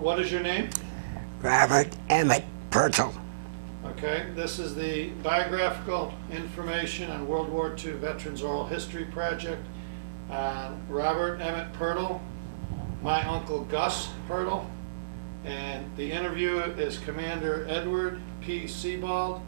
What is your name? Robert Emmett Purtill. Okay, this is the biographical information on World War II Veterans Oral History Project. Uh, Robert Emmett Purtill, my uncle Gus Purtill, and the interview is Commander Edward P. Sebald,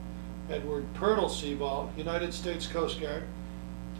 Edward Purtill Sebald, United States Coast Guard.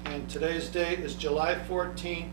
And today's date is July 14th,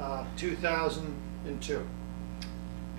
uh, 2002.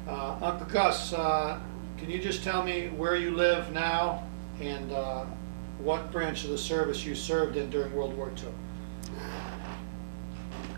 Uh, Uncle Gus, uh, can you just tell me where you live now and uh, what branch of the service you served in during World War II?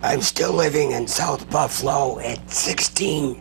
I'm still living in South Buffalo at 16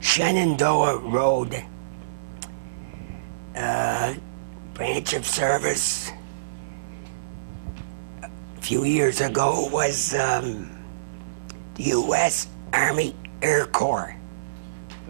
Shenandoah Road. Uh, branch of service a few years ago was um, the U.S. Army Air Corps.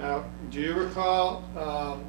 Now, do you recall um,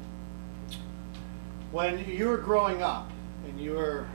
when you were growing up and you were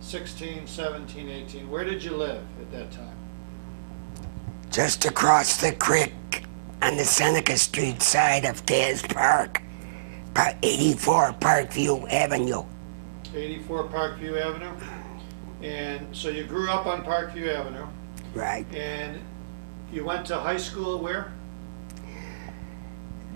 16, 17, 18, where did you live at that time? just across the creek on the Seneca Street side of Caz Park, Par- 84 Parkview Avenue. 84 Parkview Avenue? And so you grew up on Parkview Avenue Right. and you went to high school where?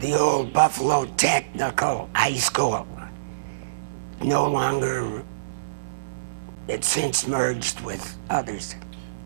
The old Buffalo Technical High School. No longer, it's since merged with others.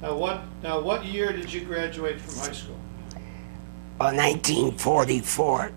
Now what, now what year did you graduate from high school? Well, 1944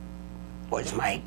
was my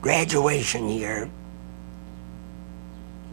graduation year.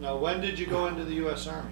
Now when did you go into the US Army?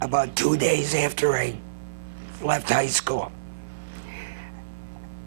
about two days after I left high school.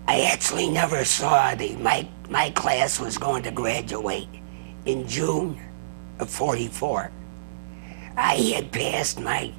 I actually never saw the my my class was going to graduate in June of 44. I had passed my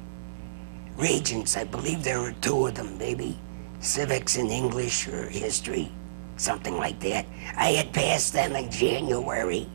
regents. I believe there were two of them, maybe civics and English or history, something like that. I had passed them in January.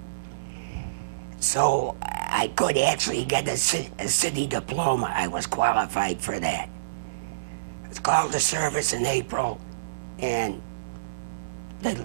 So I could actually get a, a city diploma. I was qualified for that. I called to service in April, and the,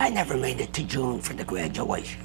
I never made it to June for the graduation.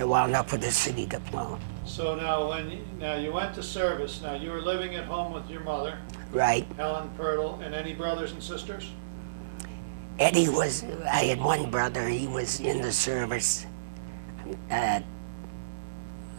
I wound up with a city diploma. So now when, you- now you went to service, now you were living at home with your mother, Right. Helen Purtill, and any brothers and sisters? Eddie was, I had one brother, he was in the service. Uh,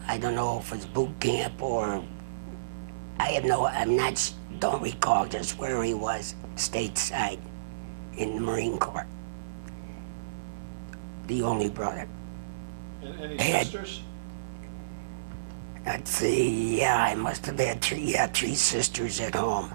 I don't know if it was boot camp or, I have no, I'm not, don't recall just where he was, stateside in the Marine Corps. The only brother. And any Had- sisters? Let's see, yeah, I must have had three, yeah, three sisters at home.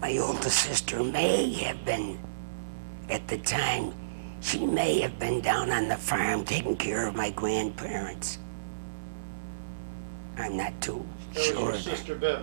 My oldest sister may have been, at the time, she may have been down on the farm taking care of my grandparents. I'm not too That was sure. your sister Bev.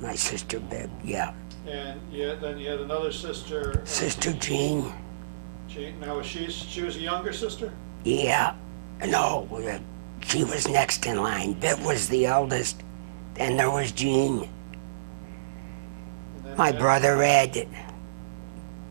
My sister Bib, yeah. And you, then you had another sister, uh, Sister Jean, Jean, now was she, she was a younger sister? yeah. No, uh, she was next in line. Bib was the eldest. Then there was Jean. And then- My brother Ed,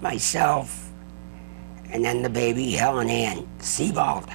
myself, and then the baby Helen Ann Sebald.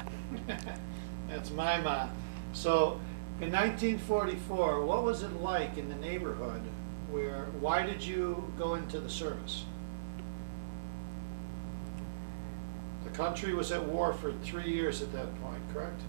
That's my mom. So, in 1944, what was it like in the neighborhood where, why did you go into the service? The country was at war for three years at that point, correct?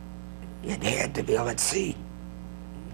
It had to be, let's see,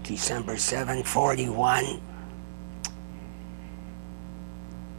December 7, 41.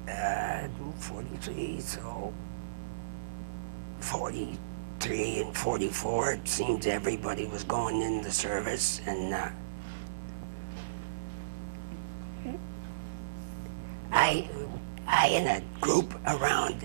Uh, 43, so 43 and 44, it seems everybody was going in the service and, uh, I, I and a group around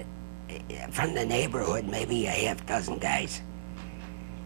from the neighborhood, maybe a half dozen guys,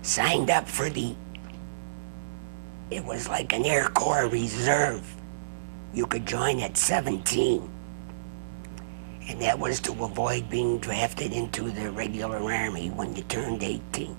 signed up for the it was like an air corps reserve. You could join at 17 and that was to avoid being drafted into the regular army when you turned 18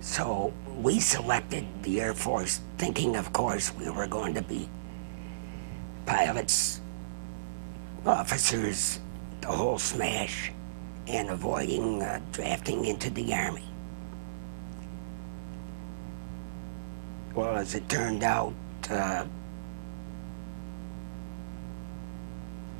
so we selected the air force thinking of course we were going to be pilots officers the whole smash and avoiding uh, drafting into the Army. Well, as it turned out, uh,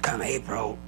come April,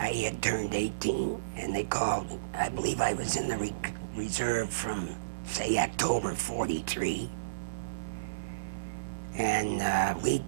I had turned 18 and they called. I believe I was in the re- reserve from, say, October 43. And uh, we'd,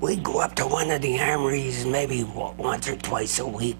we'd go up to one of the armories maybe once or twice a week.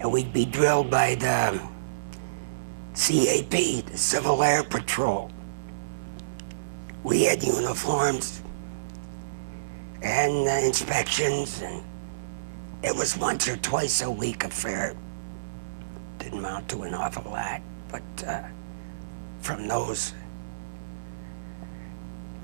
And we'd be drilled by the CAP, the Civil Air Patrol. We had uniforms and uh, inspections, and it was once or twice a week affair. Didn't amount to an awful lot, but uh, from those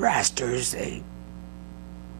rosters, they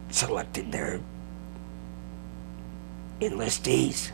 selected their enlistees.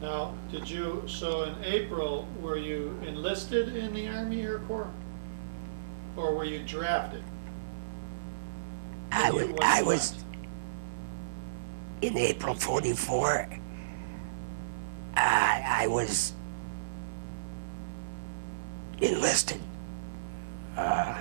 Now, did you, so in April, were you enlisted in the Army Air Corps? Or were you drafted? I was, I was in April 44. I, I was enlisted uh,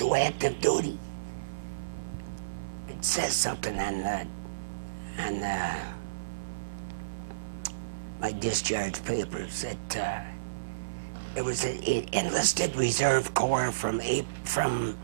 to active duty. It says something on the, on the, my discharge papers that uh, it was an enlisted reserve corps from April, from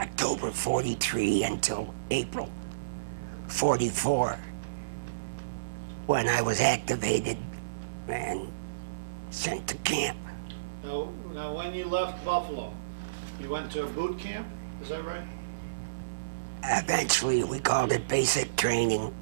October 43 until April 44 when I was activated and sent to camp. Now, now, when you left Buffalo, you went to a boot camp, is that right? Eventually, we called it basic training.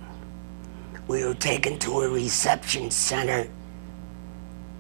We were taken to a reception center.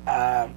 Uh,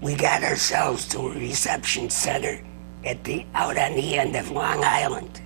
we got ourselves to a reception center at the out on the end of Long Island.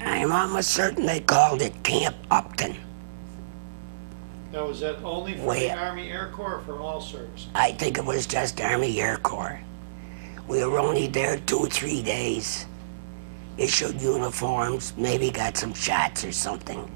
I'm almost certain they called it Camp Upton. Now, was that only for the Army Air Corps or for all service? I think it was just Army Air Corps. We were only there two, three days. Issued uniforms, maybe got some shots or something,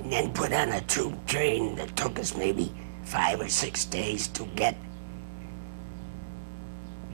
and then put on a troop train that took us maybe five or six days to get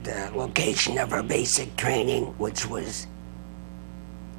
the location of our basic training, which was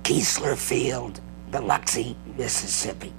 Keesler Field, Biloxi, Mississippi.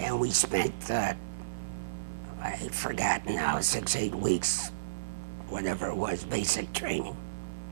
And we spent uh, I've forgotten now, six, eight weeks, whatever it was, basic training.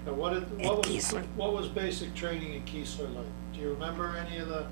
Now, what did, what was, Keesler. what was basic training in Keesler like? Do you remember any of the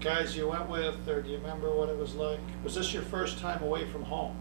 guys you went with, or do you remember what it was like? Was this your first time away from home?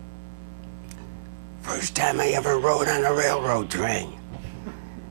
First time I ever rode on a railroad train.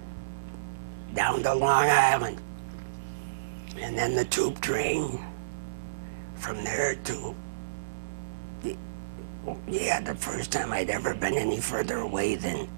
Down to Long Island. And then the tube train from there to, yeah, the first time I'd ever been any further away than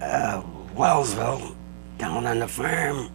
uh, Wellsville, down on the farm.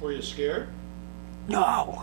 Were you scared? No,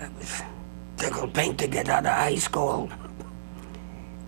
I was tickled pink to get out of high school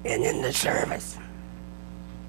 and in the service.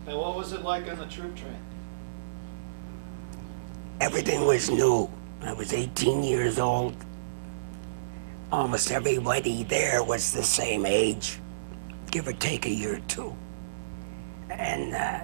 And what was it like on the troop train? Everything was new. I was 18 years old. Almost everybody there was the same age, give or take a year or two. And uh,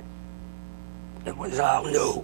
it was all new,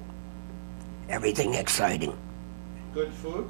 everything exciting. Good food?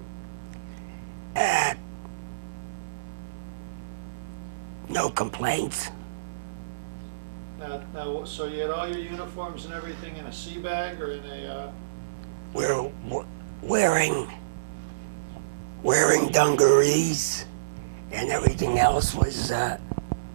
Uh, no complaints. Now, now, so you had all your uniforms and everything in a sea bag or in a, uh, We're w- wearing wearing dungarees, and everything else was, uh,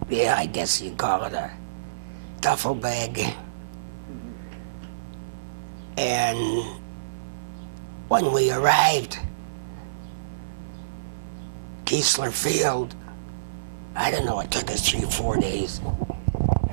yeah, I guess you'd call it a duffel bag. And when we arrived, Keesler Field, I don't know, it took us three four days.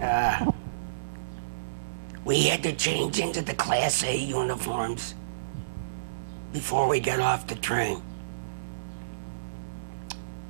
Uh, we had to change into the Class A uniforms before we got off the train.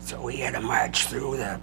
So we had to march through the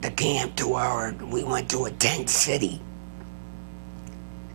the camp to our we went to a tent city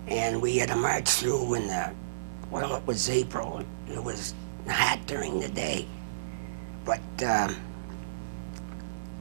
and we had to march through in the, well, it was April. It was hot during the day, but um,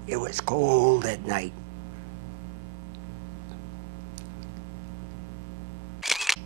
it was cold at night.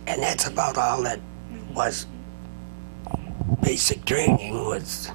And that's about all that was. Basic training was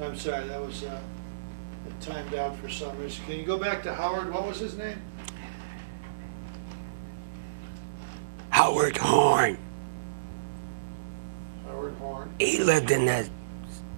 I'm sorry, that was, uh, timed out for some reason. Can you go back to Howard? What was his name? Howard Horn. Howard Horn. He lived in the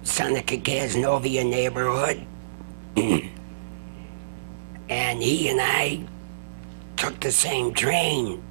Seneca Cazenovia neighborhood. and he and I took the same train.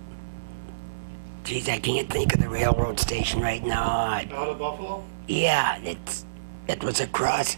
Geez, I can't think of the railroad station right now. Out of Buffalo? Yeah, it's it was across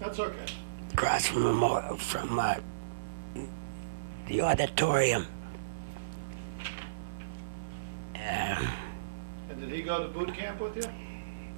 That's okay. across from Memo- from uh, the auditorium. Uh, And did he go to boot camp with you?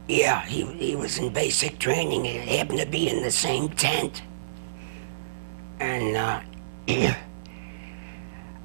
Yeah, he, he was in basic training. It happened to be in the same tent. And, uh,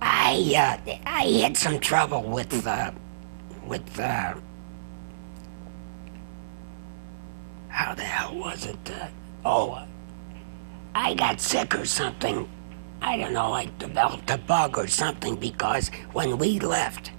I, uh, I had some trouble with, uh, with, uh, how the hell was it? Uh, oh, I got sick or something. I don't know, I developed a bug or something because when we left,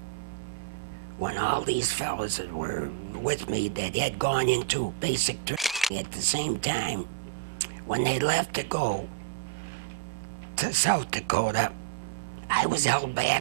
when all these fellas that were with me that had gone into basic training at the same time, when they left to go to South Dakota, I was held back,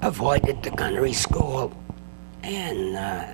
avoided the gunnery school, and uh,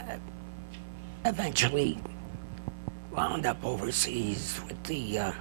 eventually wound up overseas with the uh,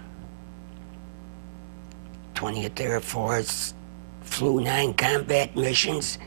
20th Air Force, flew nine combat missions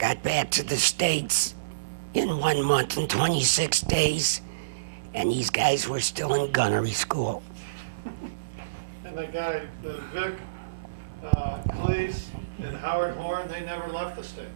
got back to the States in one month and 26 days, and these guys were still in gunnery school. And the guy, the Vic, uh, Cleese and Howard Horn, they never left the States.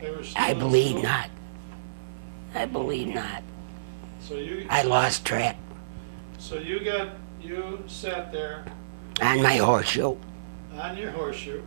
They were still I in believe school. not. I believe not. So you, I lost track so you got, you sat there on my horseshoe. on your horseshoe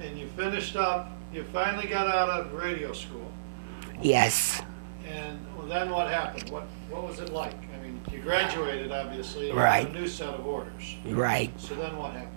and you finished up, you finally got out of radio school. Yes, And then what happened? What, what was it like? I mean, you graduated, obviously. Right. A new set of orders. right. So then what happened?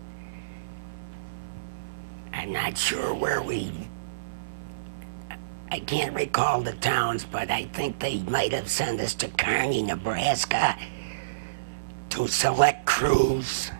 I'm not sure where we. I can't recall the towns, but I think they might have sent us to Kearney, Nebraska to select crews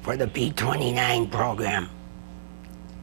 for the B 29 program.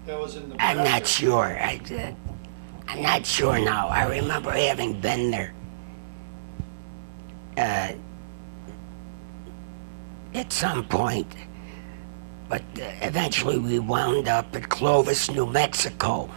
That was in the. I'm not sure. I, uh, I'm not sure now. I remember having been there. Uh, at some point. But uh, eventually we wound up at Clovis, New Mexico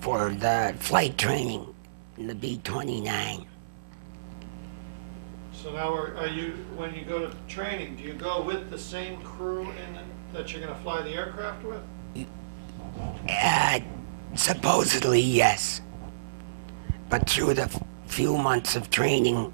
for the flight training in the B 29. So now are, are you, when you go to training, do you go with the same crew in, that you're gonna fly the aircraft with? Uh, supposedly, yes. But through the f- few months of training,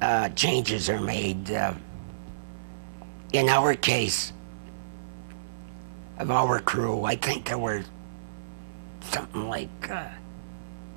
uh, changes are made. Uh, in our case, of our crew, I think there were something like uh,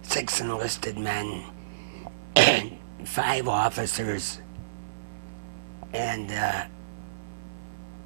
six enlisted men, and five officers, and uh,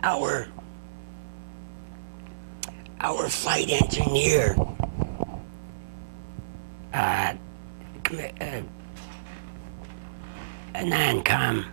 our our flight engineer, uh, commi- uh, a non-com,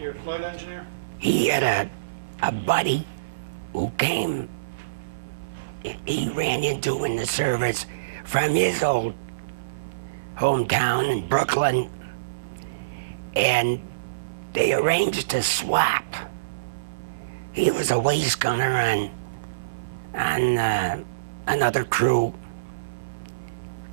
Your flight engineer? he had a, a buddy who came, he- he ran into in the service from his old hometown in Brooklyn, and they arranged to swap. He was a waist gunner on on uh, another crew.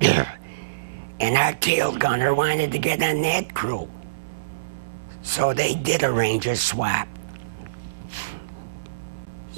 and our tail gunner wanted to get on that crew. So they did arrange a swap.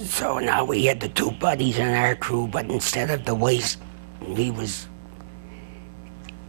So now we had the two buddies in our crew, but instead of the waist, he was.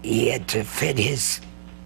He had to fit his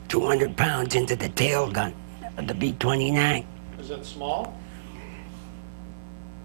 200 pounds into the tail gun, of the B-29. Is it small?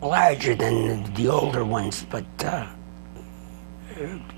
Larger than the older ones, but, uh,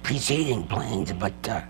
preceding planes, but, uh,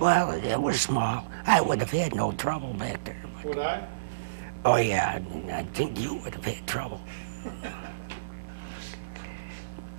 well, they were small. I would have had no trouble back there. Would I? Oh, yeah, I think you would have had trouble.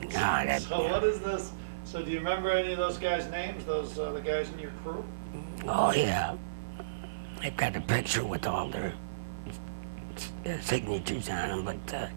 No, that, So what is this? So do you remember any of those guys' names, those, uh, the guys in your crew? oh, yeah. I've got a picture with all their uh, signatures on them, but, uh,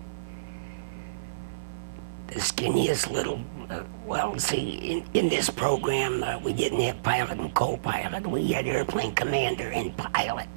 the skinniest little, uh, well, see, in, in this program, uh, we didn't have pilot and co-pilot. We had airplane commander and pilot.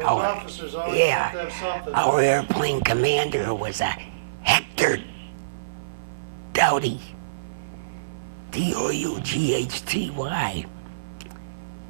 Those Oh, officers always yeah. have something. Our airplane commander was a Hector Doughty. D-O-U-G-H-T-Y.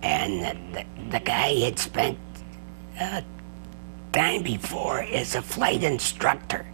And the, the, the guy had spent uh, time before as a flight instructor.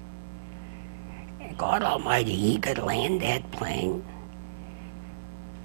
And God almighty, he could land that plane.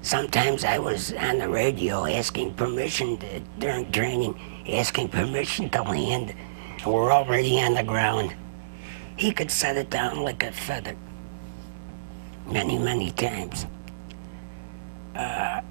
Sometimes I was on the radio asking permission to, during training, asking permission to land. And we're already on the ground. He could set it down like a feather. Many, many times. Uh,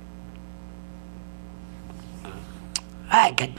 I could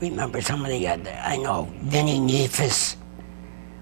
remember some of the other. I know Vinny Neefus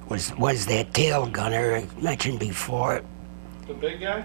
was was that tail gunner I mentioned before. The big guy?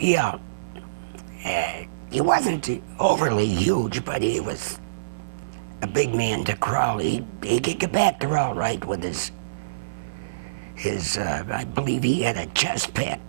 Yeah. Uh, he wasn't overly huge, but he was a big man to crawl. He, he could get back there all right with his, his uh, I believe he had a chest pack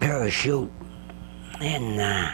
parachute. And uh,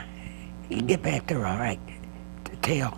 he'd get back there all right, the tail.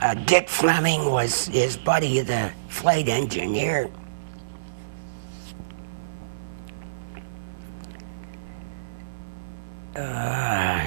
Uh, Dick Fleming was his buddy, the flight engineer. Uh,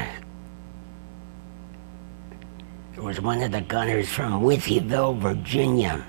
was one of the gunners from Wytheville, Virginia.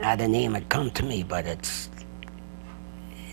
Now the name had come to me, but it's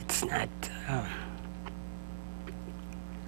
it's not. Uh,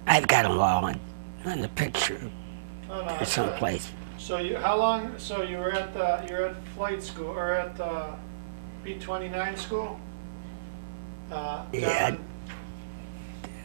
I've got them all on, on the picture Oh, no, or someplace. So you, how long, so you were at the, you're at flight school, or at, uh, B twenty-nine school? Uh, Yeah.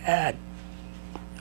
Uh,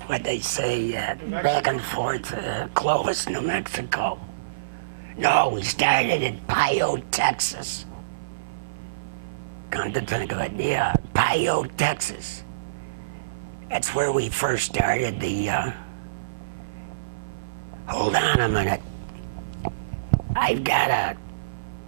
what they say, uh, back and forth, uh, Clovis, New Mexico. No, we started in Pyote, Texas. Come to think of it, yeah, Pyote, Texas. That's where we first started the, uh, hold on a minute. I've got a,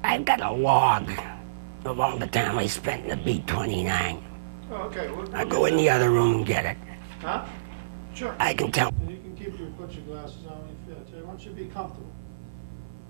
I've got a log of all the time I spent in the B-29. Oh, okay. we'll- I'll we'll go in the other room and get it. Huh? Sure. I can tell. And you can keep your, put your glasses on when you feel it. I want you to be comfortable.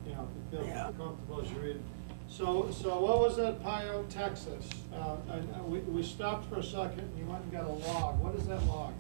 You know, if you feel Yeah. comfortable as you read. So, so what was that Pyote, Texas? Uh, and, uh, we, we stopped for a second and you went and got a log. What is that log?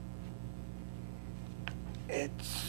It's.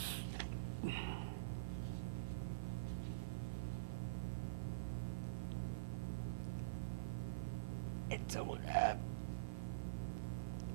It's a uh,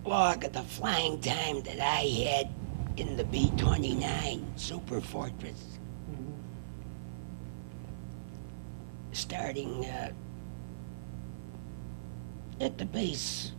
log of the flying time that I had in the B 29 Super Fortress, starting uh, at the base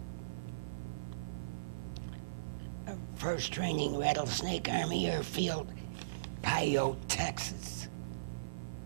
of First Training Rattlesnake Army Airfield, Pyote, Texas,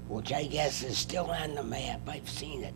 which I guess is still on the map. I've seen it.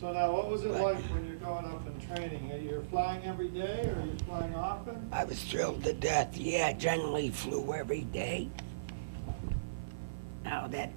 So now, what was it Right. like when you're going up training? You're flying every day or you're flying often? I was thrilled to death. Yeah, generally flew every day. Now that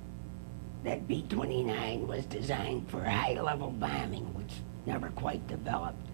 that B-29 was designed for high-level bombing, which never quite developed.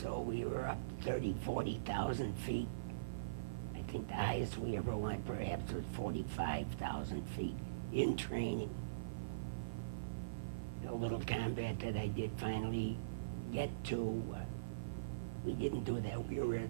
So we were up 30, 40,000 feet. I think the highest we ever went perhaps was 45,000 feet in training. The little combat that I did finally get to, uh, we didn't do that. We were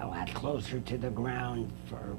a lot closer to the ground for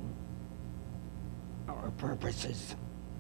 our purposes.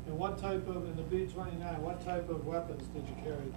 And what type of, in the B twenty-nine, what type of weapons did you carry?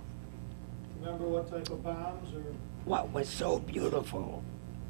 Remember what type of bombs or? What was so beautiful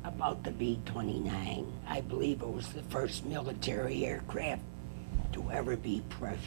about the B-29. I believe it was the first military aircraft to ever be pressurized.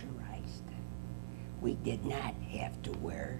We did not have to wear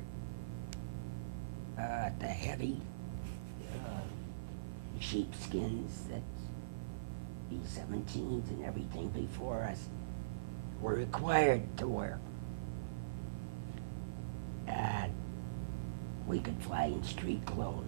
uh, the heavy uh, sheepskins that B-17s and everything before us were required to wear. Uh, we could fly in street clothes,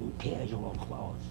in casual clothes,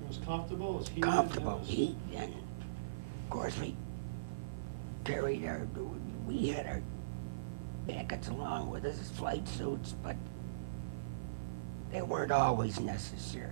It was comfortable, it was heated. comfortable, was- heat, and of course we carried our, we had our jackets along with us, flight suits, but they weren't always necessary.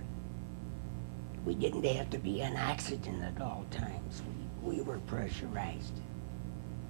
We didn't have to be on oxygen at all times. We, we were pressurized.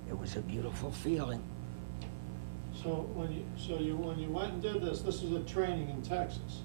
It was a beautiful feeling. So when you, so you, when you went and did this, this was a training in Texas.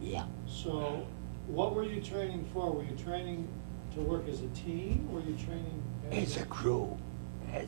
Yeah. So what were you training for? Were you training to work as a team? Were you training? as a crew, as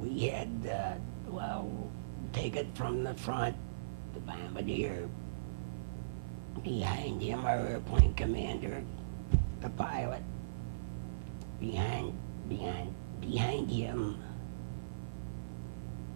we had, uh, well, take it from the front, the bombardier, behind him our airplane commander, the pilot, behind, behind, behind him,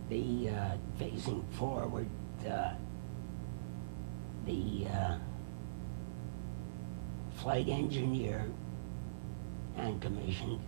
the, uh, facing forward, uh, the, uh, flight engineer, uncommissioned.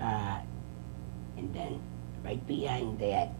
Uh, and then right behind that,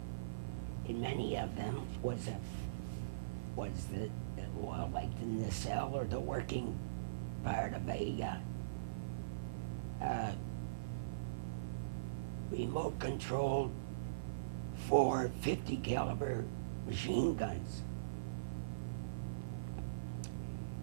in many of them, was a, was the, the- well, like the nacelle or the working part of a, uh, uh, remote controlled four 50 caliber machine guns.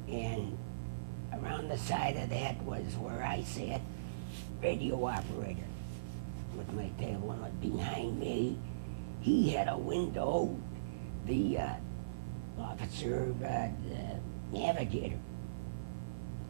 And around the side of that was where I sat, radio operator, with my table and behind me, he had a window, the uh, officer, uh, the navigator.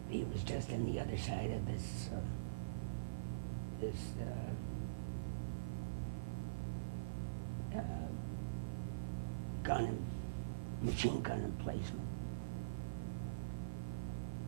He was just on the other side of this, uh, this, uh, uh, gun, machine gun emplacement.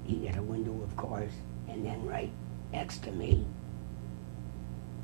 He had a window, of course, and then right next to me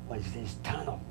was this tunnel,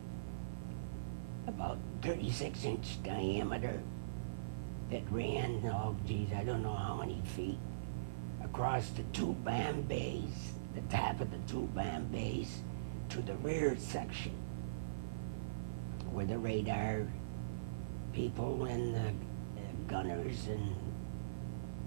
about thirty-six inch diameter, that ran, oh geez, I don't know how many feet, across the two bomb bays, the top of the two bomb bays, to the rear section, where the radar people and the gunners and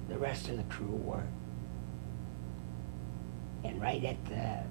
the rest of the crew were. And right at the,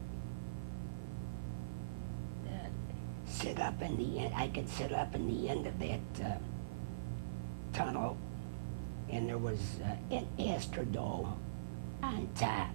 the sit up in the end, I could sit up in the end of that uh, tunnel, and there was uh, an astrodome on top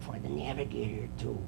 for the navigator to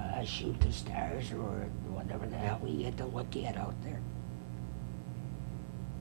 uh, shoot the stars or whatever the hell we had to look at out there.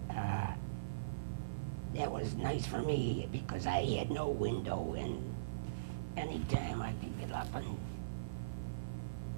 Uh, that was nice for me because I had no window and anytime I could get up and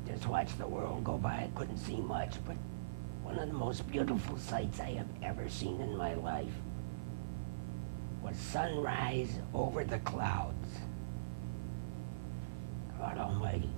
just watch the world go by. I couldn't see much, but one of the most beautiful sights I have ever seen in my life was sunrise over the clouds. God almighty,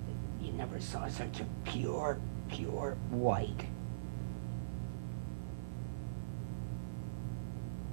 you never saw such a pure, pure white.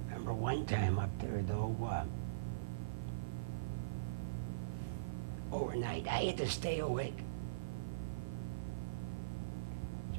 Remember one time up there though, uh, overnight, I had to stay awake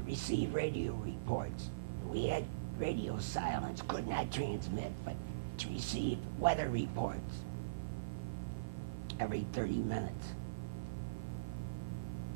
receive radio reports. We had radio silence, could not transmit, but to receive weather reports every 30 minutes.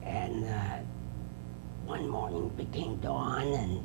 And uh, one morning became dawn, and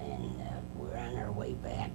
and uh, we're on our way back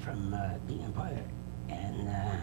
from uh, the Empire, and uh,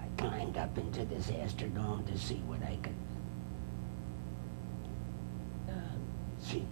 I climbed up into this Astrodome to see what I could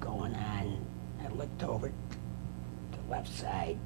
going on. I looked over to the left side.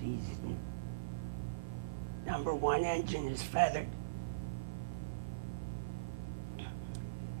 Jesus. Number one engine is feathered.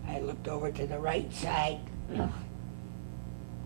I looked over to the right side.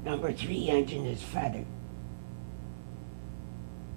Number three engine is feathered.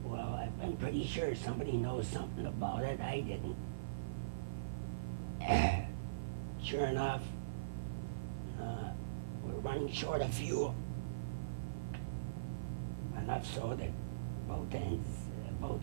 Well, I'm pretty sure somebody knows something about it. I didn't. Sure enough, running short of fuel. And I saw that both ends, uh, both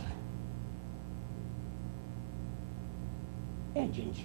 engines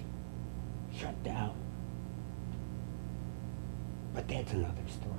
shut down. But that's another story.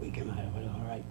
We came out of it all right.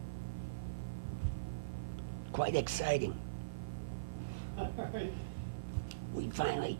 Quite exciting. We finally.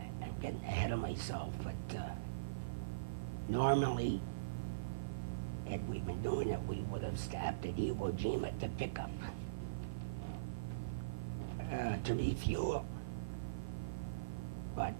I- I'm getting ahead of myself, but uh, normally, had we been doing it, we would have stopped at Iwo Jima to pick up uh, to refuel. But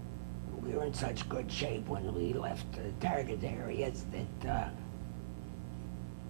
we were in such good shape when we left the target areas that uh,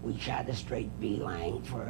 we shot a straight beeline for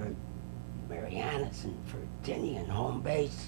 Marianas and for Tinian home base.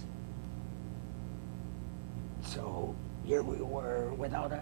So here we were without a,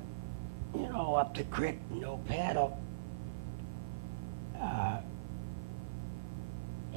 you know, up the creek, no paddle. Uh,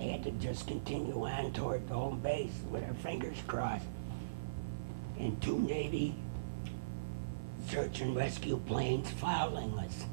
had to just continue on toward the home base with our fingers crossed. And two Navy search and rescue planes following us.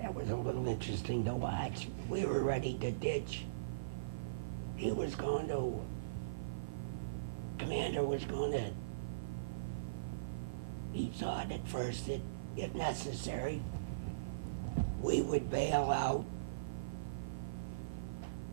That was a little interesting to watch. We were ready to ditch. He was going to, commander was going to, he thought at first that if necessary, we would bail out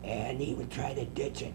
and he would try to ditch it.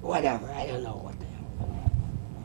Whatever, I don't know what the hell,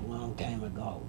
a long time ago.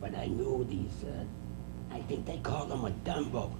But I knew these, uh, I think they called him a Dumbo.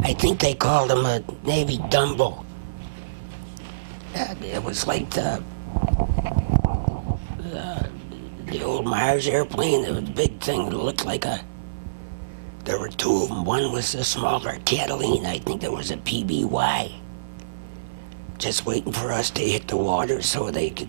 I think they called him a Navy Dumbo. It was like the, the, the old Mars airplane, It was a big thing that looked like a, there were two of them. One was the smaller Catalina. I think there was a PBY. Just waiting for us to hit the water so they could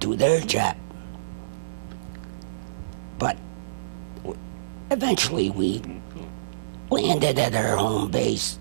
do their job. But eventually we landed at our home base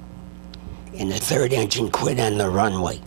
and the third engine quit on the runway.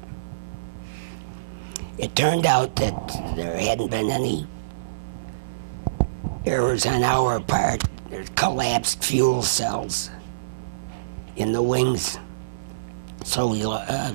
It turned out that there hadn't been any errors on our part. There's collapsed fuel cells in the wings. So we uh,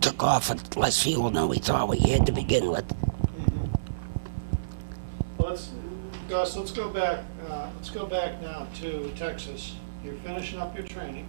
took off with less fuel than we thought we had to begin with. Let's, Gus, let's go back, uh, let's go back now to Texas. You're finishing up your training.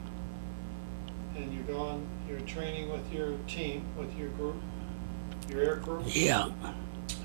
And you're going, you're training with your team, with your group, your air crew. Yeah.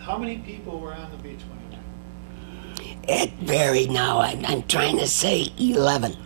How many people were on the B twenty-nine? It varied now. I'm, I'm trying to say 11.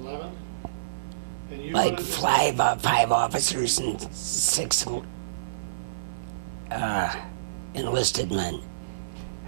Eleven? And you Like five, uh, five officers and six uh, enlisted men.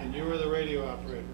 And you were the radio operator.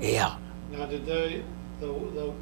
Yeah. Now, did they, the,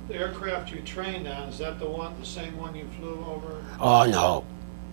the aircraft you trained on, is that the one, the same one you flew over? Oh, no.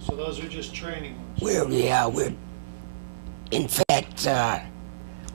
So those are just training ones? We're, yeah, we're, in fact, uh,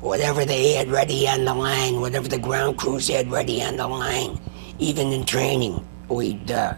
whatever they had ready on the line, whatever the ground crews had ready on the line, even in training, we'd uh,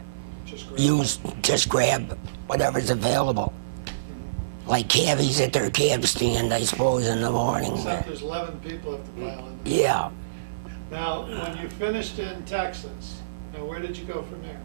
Just grab- use, just grab whatever's available. Like cabbies at their cab stand, I suppose, in the morning. Except there's eleven people at the pile in. there. Yeah. Now, when you finished in Texas, now where did you go from there?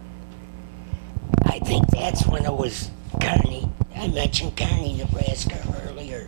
I think that's when it was Kearney. I mentioned Kearney, Nebraska earlier.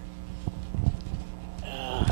Uh,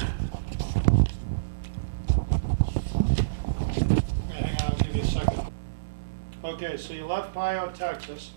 Okay, hang on, I'll give you a second. Okay, so you left Pyote, Texas,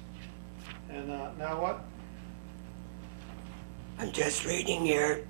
and, uh, now what? I'm just reading here.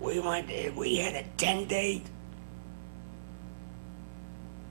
We went, we had a 10 day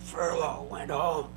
furlough, went home.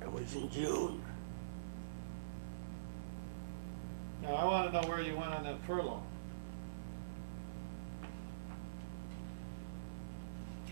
It was in June. Now, I wanna know where you went on that furlough.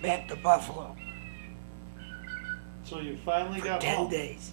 Back to Buffalo So you finally for got 10 home? days.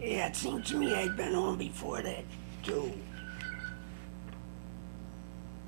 Yeah, it seems to me I'd been home before that too.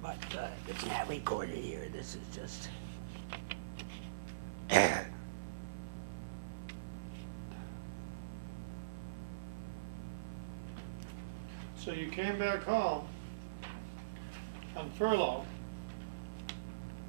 But uh, it's not recorded here. This is just. So you came back home on furlough.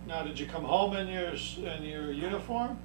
Now, did you come home in your, s- in your uniform?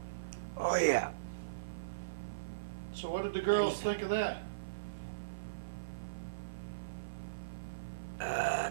oh yeah. So what did the girls think of that? Uh,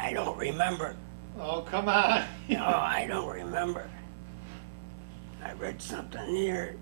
I don't remember. Oh, come on. No, I don't remember. I read something here.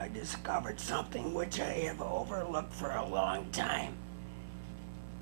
I discovered something which I have overlooked for a long time.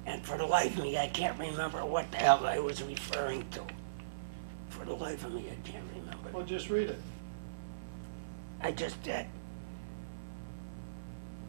And for the life of me, I can't remember what the hell I was referring to. For the life of me, I can't remember. Well, just read it. I just did.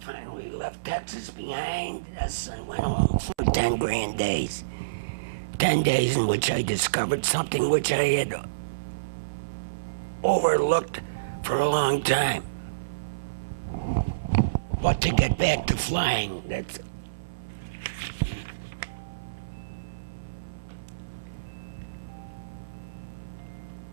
Finally left Texas behind us and went home for 10 grand days. 10 days in which I discovered something which I had overlooked for a long time. But to get back to flying, that's.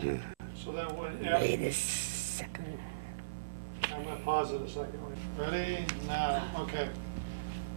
So when, yeah, Wait a second. I'm gonna pause it a second. Ready? Now, okay.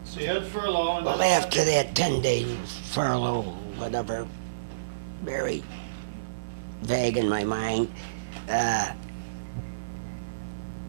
So you had furlough and. Well, after that 10 day furlough, whatever, very vague in my mind, uh,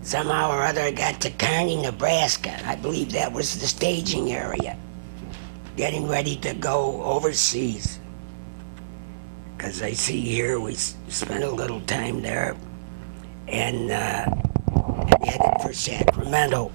somehow or other I got to Kearney, Nebraska. I believe that was the staging area, getting ready to go overseas. Because I see here we spent a little time there and uh, headed for Sacramento.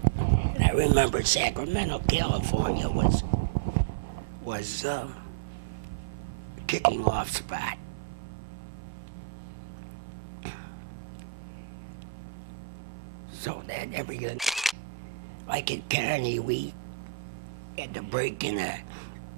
And I remember Sacramento, California was was a kicking off spot. So that everything, like at Kearney, we had to break in a,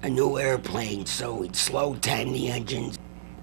a new airplane, so we'd slow time the engines.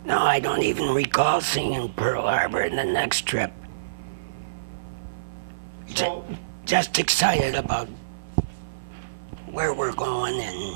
No, I don't even recall seeing Pearl Harbor in the next trip. So, just excited about where we're going and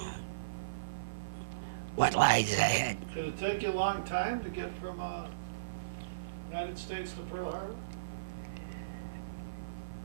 what lies ahead. did it take you a long time to get from, uh, United States to Pearl Harbor?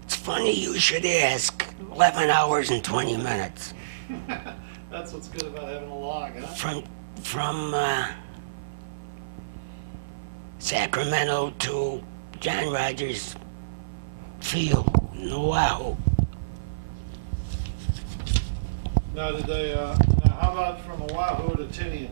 It's funny you should ask. 11 hours and 20 minutes That's what's good about having a log, huh? from from uh, Sacramento to John Rodgers Field in Oahu. Now, did they, uh, now how about from Oahu to Tinian?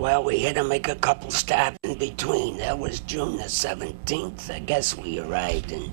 Well, we had to make a couple stops in between. That was June the 17th. I guess we arrived in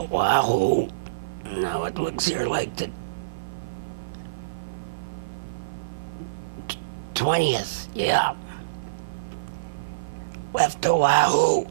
Oahu. Now it looks here like the 20th. Yeah. Left Oahu.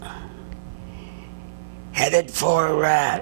Headed for uh,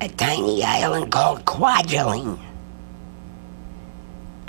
a tiny island called Kwajalein.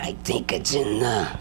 I think it's in uh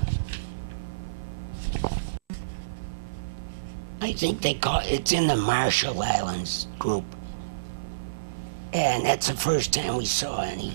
I think they call it's in the Marshall Islands group. And that's the first time we saw any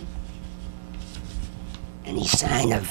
any sign of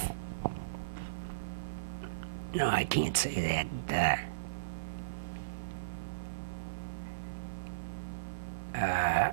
No, I can't say that. Uh, uh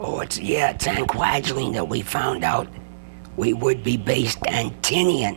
Oh, it's yeah, it's on Kwajalein that we found out we would be based on Tinian.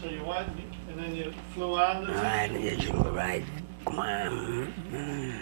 So you went, and then you flew on Tinian? right, you arrived, Guam. mm.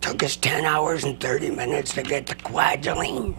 Took us 10 hours and 30 minutes to get to Kwajalein.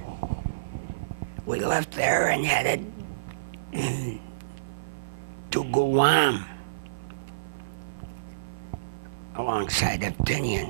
We left there and headed to Guam alongside Tinian.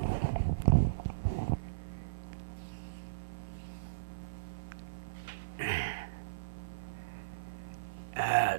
Uh,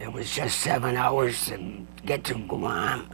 it was just seven hours to get to Guam.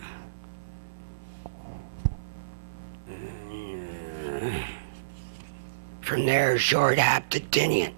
From there, short hop to Tinian.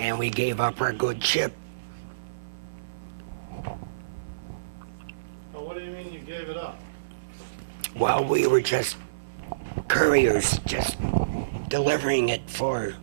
And we gave up our good ship Well, we were just couriers, just delivering it for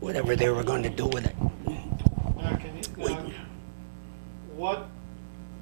whatever they were going to do with it. Now, can you, now, what,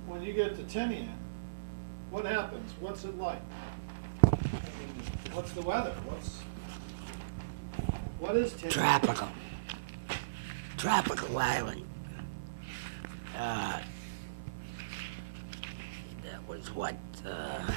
when you get to Tinian, what happens? What's it like? I mean, What's the weather? What's, what is Tinian? Tropical. Tropical island. Uh, was what, uh,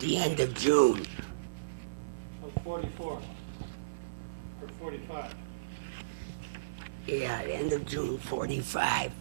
the end of June. Of forty-four, or forty-five. Yeah, end of June 45.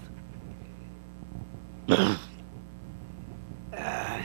Uh,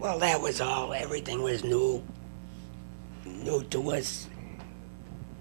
well, that was all. Everything was new, new to us.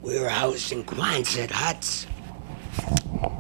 We were housed in Quonset huts.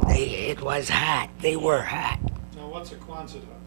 They, it was hot. They were hot. Now, what's a Quonset hut?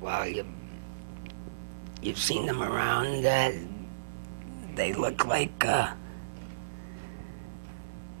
Well, you, you've seen them around. Uh, they look like, uh,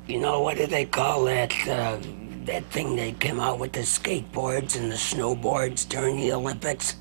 you know, what do they call that? Uh, that thing they came out with the skateboards and the snowboards during the Olympics?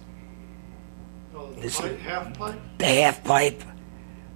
Oh, the This- pipe, half pipe? The half pipe.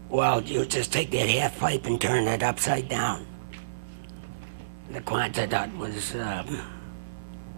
Well, you just take that half pipe and turn it upside down. The Quonset was, um,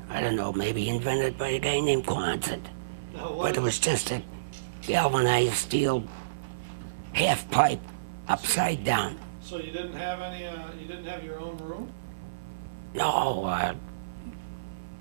I don't know, maybe invented by a guy named Quonset. But it was just a galvanized steel half pipe upside down. so you didn't have any, uh, you didn't have your own room? No, uh,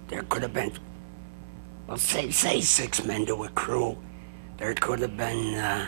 there could have been, well, say, say six men to a crew. There could have been, uh,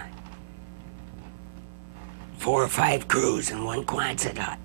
four or five crews in one Quonset hut.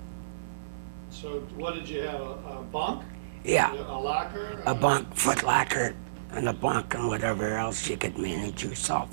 So what did you have, a, a bunk? Yeah, A locker? a bunk, foot locker, and a bunk, and whatever else you could manage yourself.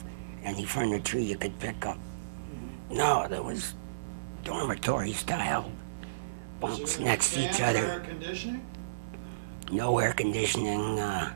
Any furniture you could pick up. No, there was dormitory style bunks next to each other. Air conditioning? no air conditioning, uh,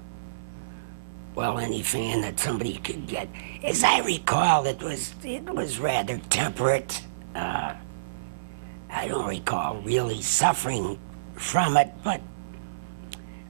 well, any fan that somebody could get. As I recall, it was it was rather temperate. Uh, I don't recall really suffering from it, but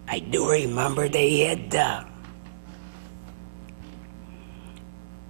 I do remember they had. Uh,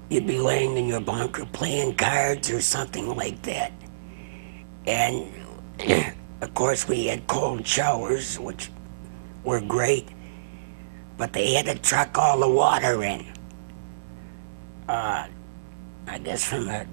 you'd be laying in your bunker playing cards or something like that, and of course we had cold showers, which were great, but they had to truck all the water in. Uh, I guess from a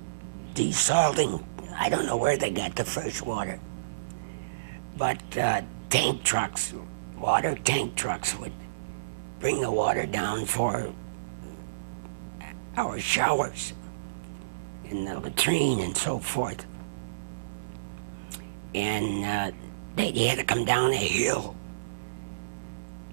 desalting, I don't know where they got the fresh water. But uh, tank trucks, water tank trucks would bring the water down for our showers in the latrine and so forth. And uh, they had to come down a hill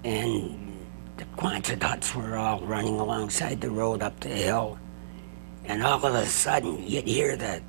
and the Quonset huts were all running alongside the road up the hill. And all of a sudden, you'd hear the,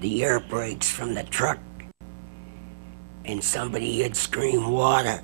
the air brakes from the truck, and somebody would scream water.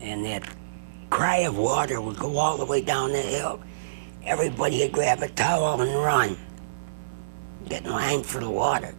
And that cry of water would go all the way down the hill. Everybody would grab a towel and run. Get in line for the water,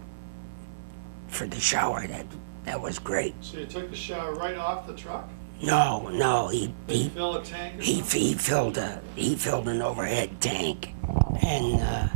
for the shower. That, that was great. So you took the shower right off the truck? No, no, he, Did he fill a tank he, he filled a he filled an overhead tank, and uh,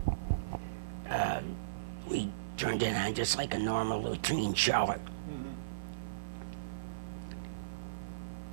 uh, we turned it on just like a normal latrine shower. Mhm.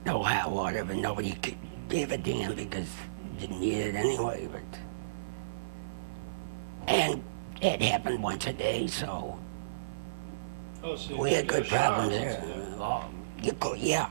No hot water, but nobody could give a damn because didn't need it anyway. But and it happened once a day, so Oh, so we had good problems there. Oh, you go, yeah,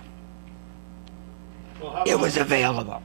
Well, it was available.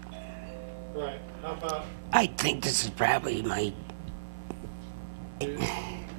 Right, how about, I think this is probably my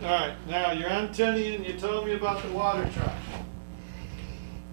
all right, now you're on Tinian, you told me about the water truck.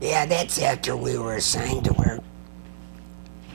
Yeah, that's after we were assigned to our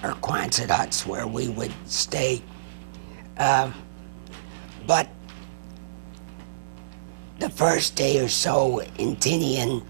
our Quonset huts where we would stay. Um, but the first day or so in Tinian,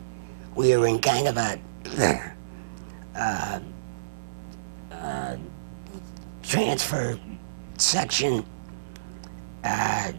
we were in kind of a uh, uh, transfer section. Uh,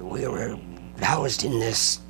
we were housed in this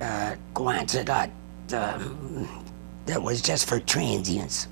uh, Guantanamo um, that was just for transients,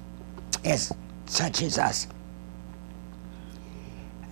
as such as us.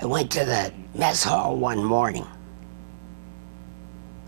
I went to the mess hall one morning,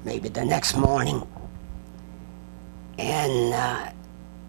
maybe the next morning, and uh,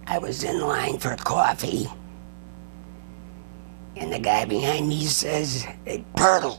I was in line for coffee. And the guy behind me says, hey, Purtill.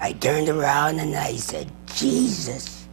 I turned around and I said, Jesus,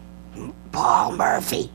Paul Murphy.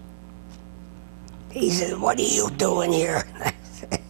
He said, What are you doing here? I said,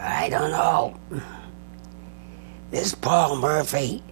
I don't know. This Paul Murphy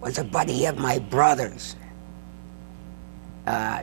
was a buddy of my brother's. Uh,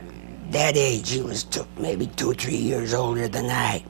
that age, he was two, maybe two, or three years older than I.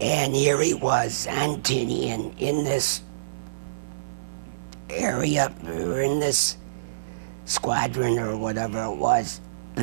And here he was, on Tinian, in this area, or in this squadron, or whatever it was.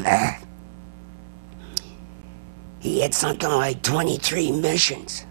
he had something like 23 missions.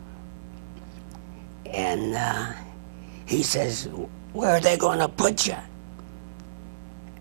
And uh, he says, Where are they going to put you?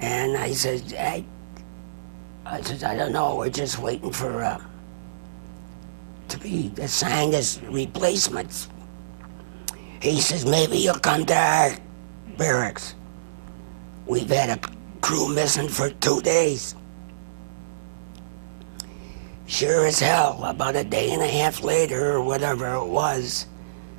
And I said, I, I said, I don't know. We're just waiting for uh, to be assigned as replacements. He says, maybe you'll come to our barracks. We've had a crew missing for two days. Sure as hell, about a day and a half later, or whatever it was,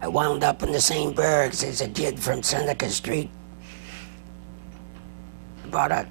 I wound up in the same barracks as a kid from Seneca Street. About a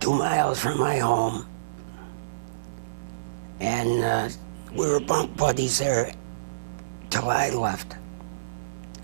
two miles from my home. And uh, we were bunk buddies there till I left.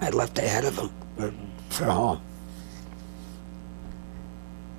I left ahead of or for home.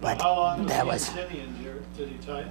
But How long that was was, he in did he tell you?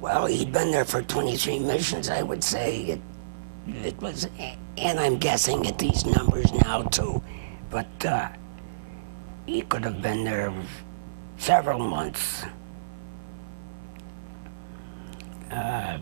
well, he'd been there for 23 missions, I would say. It, it was, and I'm guessing at these numbers now too, but uh, he could have been there several months. Uh,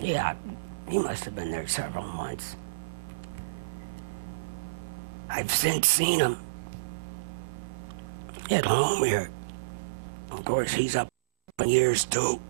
yeah, he must have been there several months. I've since seen him at home here. Of course, he's up in years too.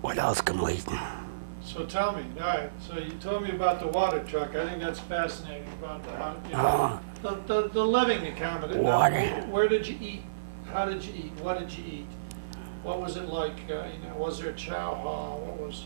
What else can we? So tell me, all right, so you told me about the water truck, I think that's fascinating about the, you know, the, the, the living accommodation. Now, Water. Where did you eat? How did you eat? What did you eat? What was it like, uh, you know, was there a chow hall, what was,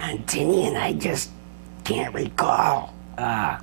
on Tinian, I just can't recall. Uh,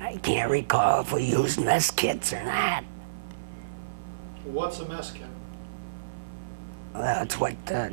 I can't recall if we used mess kits or not. what's a mess kit? Well, that's what the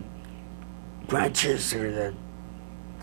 branches or the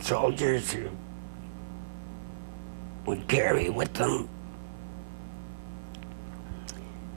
soldiers or would carry with them.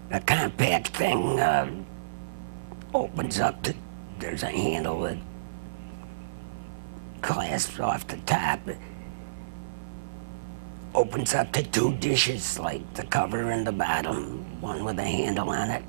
A compact thing uh, opens up to, there's a handle that clasps off the top. Opens up to two dishes, like the cover and the bottom, one with a handle on it.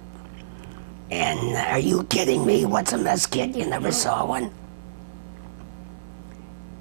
And are you kidding me? What's a mess kit? You never saw one?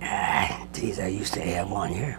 Ah, geez, I used to have one here.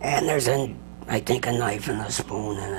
And there's a, I think, a knife and a spoon and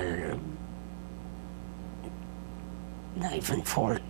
a knife and fork.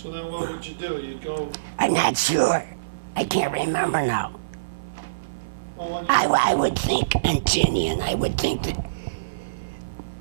So then what would you do? You'd go, I'm not sure. I can't remember now. well, I, I would think on Tinian. I would think that,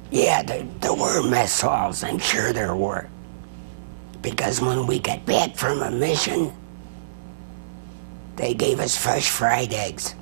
yeah, there, there were mess halls. I'm sure there were. Because when we got back from a mission, they gave us fresh fried eggs,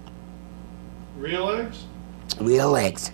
real eggs? real eggs.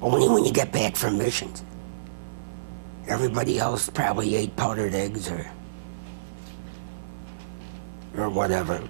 Only when you get back from missions. Everybody else probably ate powdered eggs or, or whatever.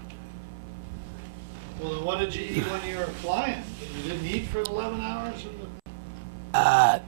Well, then what did you eat when you were flying? You didn't eat for eleven hours? in the- Uh,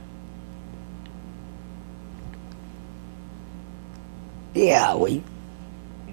yeah, we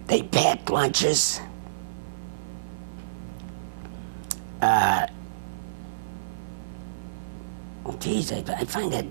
they packed lunches. Uh, geez, I, I find it.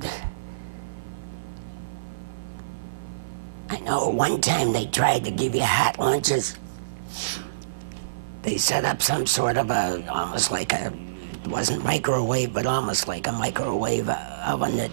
Know one time they tried to give you hot lunches. They set up some sort of a, almost like a, it wasn't microwave, but almost like a microwave oven that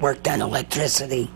worked on electricity.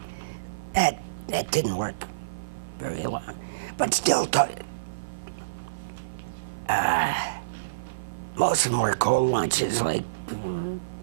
That that didn't work very long, but still, to, uh, most of them were cold lunches, like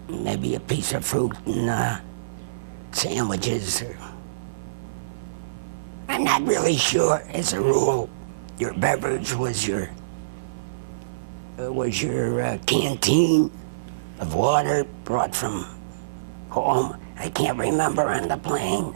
maybe a piece of fruit and uh, sandwiches. Or, I'm not really sure. As a rule, your beverage was your uh, was your uh, canteen of water brought from home. I can't remember on the plane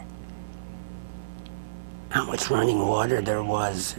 how much running water there was.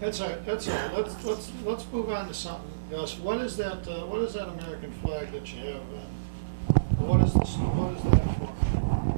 That's all, right, that's all, right. let's, let's, let's move on to something, else. what is that, uh, what is that American flag that you have? uh, What is this, what is that for?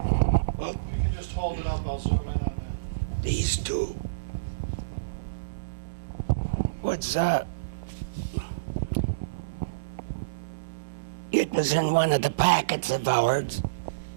Well, you can just hold it up, I'll zoom in on that. these two. What's that? It was in one of the pockets of our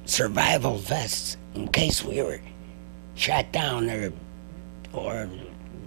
survival vests in case we were shot down or or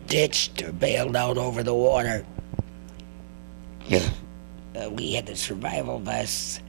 ditched or bailed out over the water. Yeah. Uh, we had the survival vests.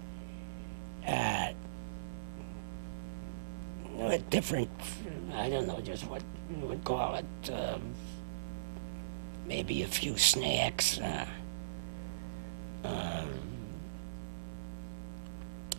Uh, with different, I don't know just what you would call it. Um, maybe a few snacks. Uh, um,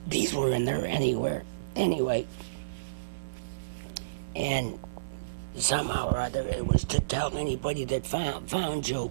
these were in there anywhere, anyway. And somehow or other, it was to tell anybody that found found you.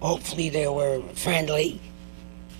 Hopefully, they were friendly,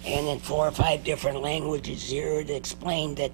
and in four or five different languages here, it explained that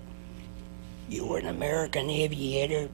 you were an American aviator,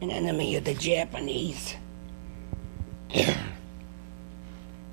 an enemy of the Japanese.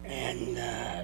and uh,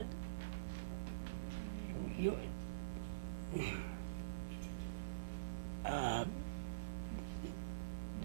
you, uh,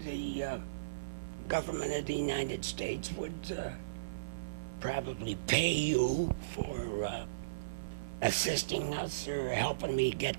the uh, government of the United States would uh, probably pay you for uh, assisting us or helping me get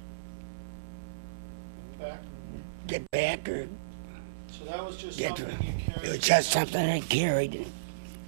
get back or so that was just get something you it carried. was just something I carried in,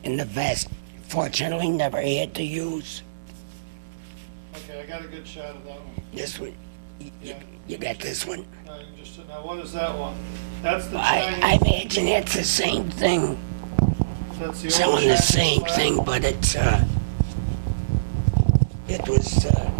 in the vest. Fortunately, never had to use Okay, I got a good shot of that one. this one. You, you, Yeah. you got this one. Now, you just, now what is that one? That's the I, I Chinese, imagine it's the same thing, that's the old selling the Chinese same flag? thing, but it's uh, it was uh,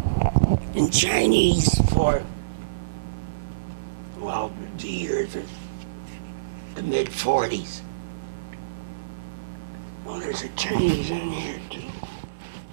in Chinese for well the years of the mid '40s. Well, there's a change in here too.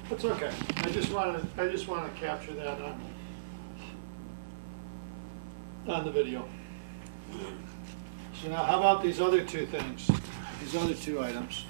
That's okay, I just want to I just wanna capture that on, on the video. So now, how about these other two things, these other two items?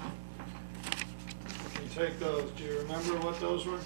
Can you take those, do you remember what those were?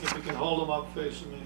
If you can hold them up facing me.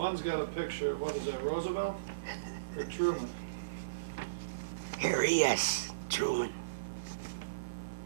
One's got a picture, what is that, Roosevelt or Truman? Harry S. Truman.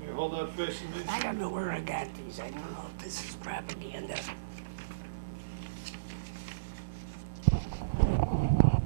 Can you hold that facing me? I don't know where I got these. I don't know if this is propaganda.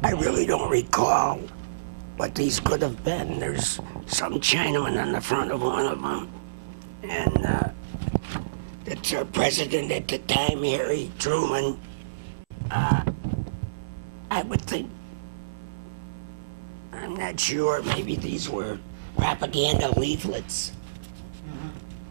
I really don't recall what these could have been. There's some Chinaman on the front of one of them. And uh, it's our president at the time, Harry Truman. Uh, I would think, I'm not sure, maybe these were propaganda leaflets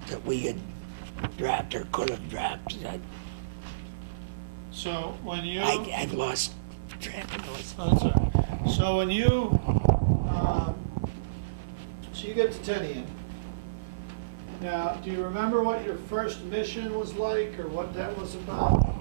that we had dropped or could have dropped. I, So when you. I, I've lost track of those. Oh, that's all right. So when you, um, so you get to Tinian. Now, do you remember what your first mission was like or what that was about?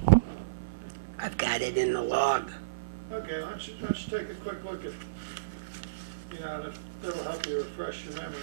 I've got it in the log. Okay, why don't you, why don't you take a quick look at, you know, that- that'll help you refresh your memory.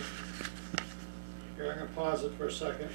Here, I'm gonna pause it for a second.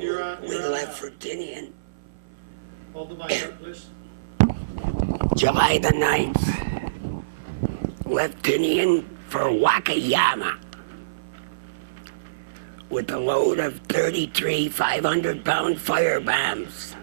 You're on, We you're on left now. for Tinian. Hold the mic up, please. July the 9th, Lieutenant for Wakayama with a load of 33 500 pound fire bombs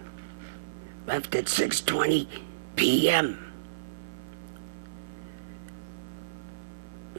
left at 6:20 p.m.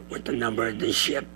with the number of the ship.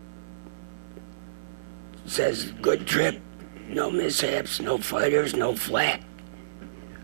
Says good trip. No mishaps no fighters no flak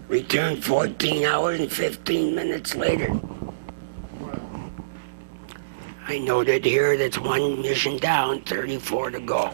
returned 14 hours and 15 minutes later. I noted here that's one mission down 34 to go.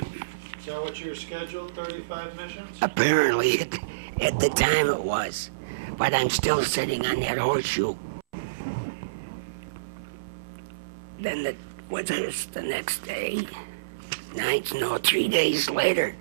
Is that what your scheduled, thirty-five missions? apparently at, the time it was but i'm still sitting on that horseshoe then the what's this the next day ninth no three days later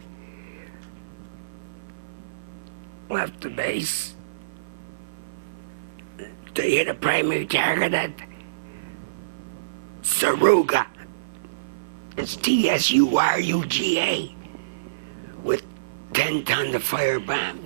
left the base to hit a primary target at Tsuruga. It's T S U R U G A with 10 tons of fire bomb.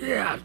Yeah,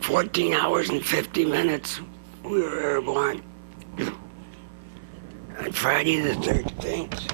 14 hours and 50 minutes. We were airborne. On Friday the 13th.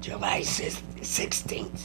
July 16th.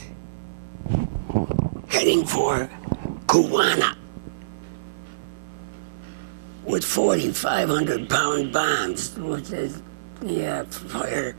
Heading for Kuwana with 4,500 pound bombs, which is, yeah, fire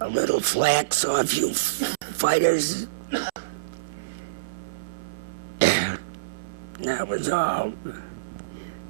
a little flak, saw a few f- fighters. that was all.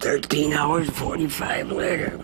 13 hours, 45 later.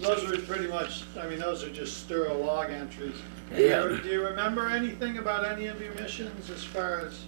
Those are pretty much, I mean, those are just sterile log entries. Do you- Yeah. Do you remember anything about any of your missions as far as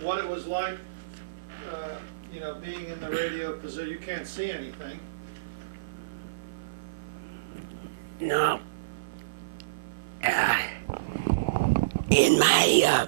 what it was like, uh, you know, being in the radio position? You can't see anything. No. Uh, in my,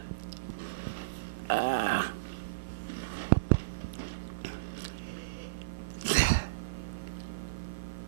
uh, uh,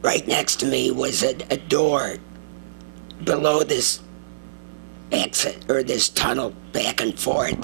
right next to me was a, a door below this exit or this tunnel back and forth.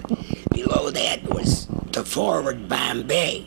Below that was the forward bomb bay.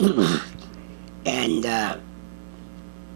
and, uh,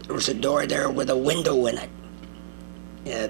there was a door there with a window in it. Yeah,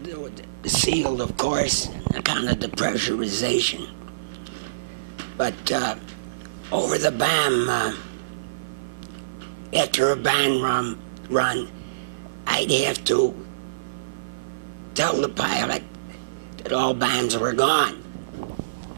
sealed, of course, account of the pressurization. But uh, over the bomb, uh, after a bomb run, run, I'd have to tell the pilot that all bombs were gone,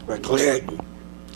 were cleared,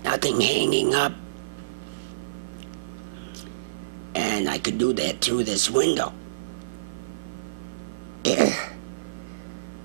nothing hanging up. And I could do that through this window.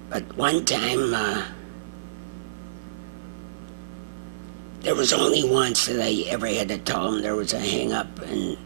But one time, uh, there was only once that I ever had to tell him there was a hang up, and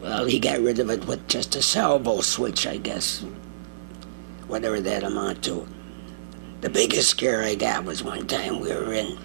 well, he got rid of it with just a salvo switch, I guess. Whatever that amount to. The biggest scare I got was one time we were in.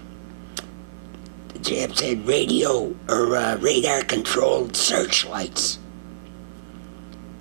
The Japs had radio or uh, radar controlled searchlights.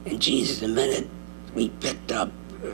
And Jesus, a minute we picked up, uh,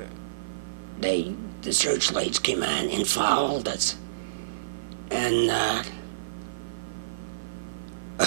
they the searchlights came on and followed us, and uh,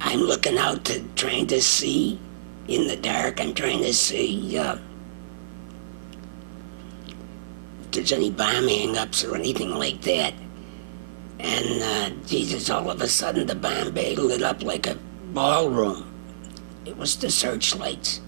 I'm looking out to trying to see in the dark. I'm trying to see uh, if there's any bomb hang-ups or anything like that. And uh, Jesus, all of a sudden the bomb bay lit up like a ballroom. It was the searchlights.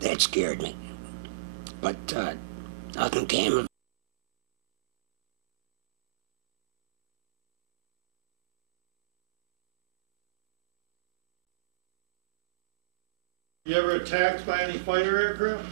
That scared me. But uh, nothing came of You ever attacked by any fighter aircraft?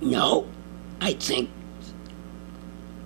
No, I think,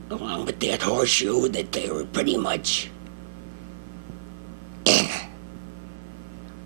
along with that horseshoe, that they were pretty much.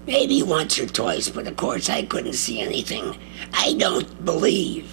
Maybe once or twice, but of course I couldn't see anything. I don't believe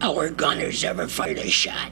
our gunners ever fired a shot.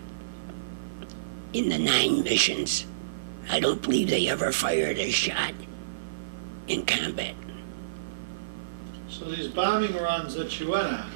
in the nine missions, I don't believe they ever fired a shot in combat. So these bombing runs that you went on,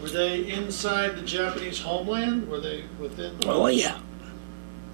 were they inside the Japanese homeland? Were they within? Oh, yeah,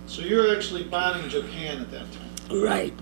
So you were actually bombing Japan at that time? right.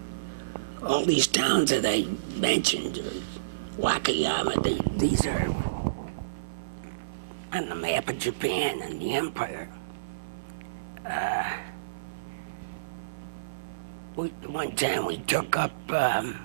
All these towns that I mentioned, uh, Wakayama, they, these are on the map of Japan and the empire. Uh, we, one time we took up um,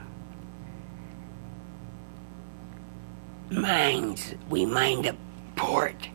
mines. We mined a port.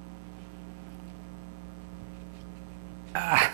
Uh,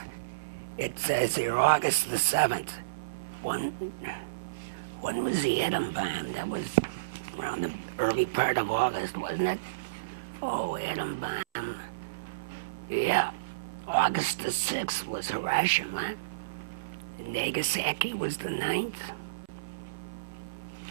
it says here August the 7th. One, when was the atom bomb? That was around the early part of August, wasn't it? Oh, atom bomb. Yeah, August the 6th was Hiroshima. Nagasaki was the 9th.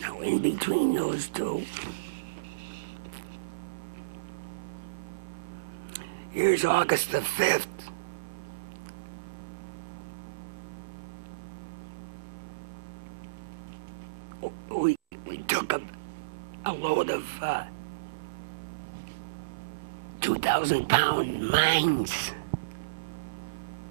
Now, in between those two, here's August the 5th. We, we took a, a load of uh, 2,000 pound mines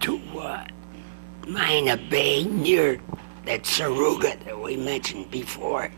to uh, mine a bay near that Tsuruga that we mentioned before.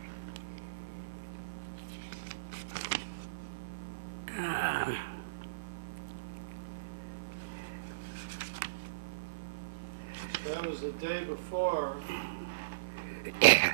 Uh, That was the day before yeah,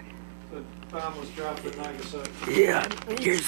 the bomb was dropped at Nagasaki. yeah, here's,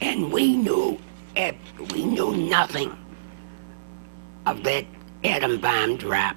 and we knew, we knew nothing of that atom bomb drop.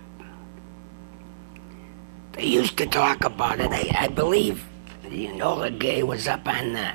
They used to talk about it. I, I believe, you know, the guy was up on the,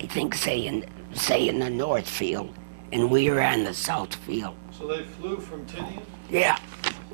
I think, say in, say in the north field, and we were on the south field. So they flew from Tinian? Yeah,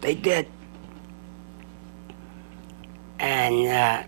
they did. And uh,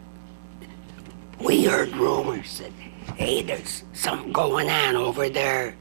we heard rumors that, hey, there's something going on over there.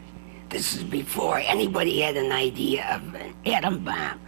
This is before anybody had an idea of an atom bomb.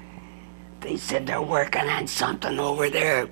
They said they're working on something over there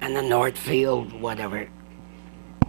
in the North Field, whatever.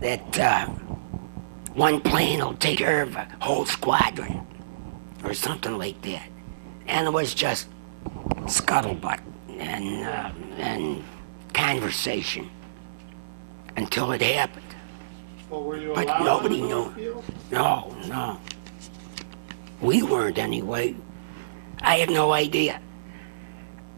That uh, one plane will take care of a whole squadron or something like that. And it was just scuttlebutt and uh, and conversation until it happened. Well, were you But nobody knew. No, no. We weren't anyway. I had no idea.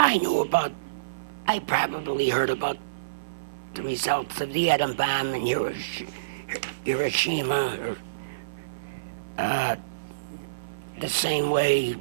I knew about. I probably heard about the results of the atom bomb in Hirosh- Hiroshima, or uh, the same way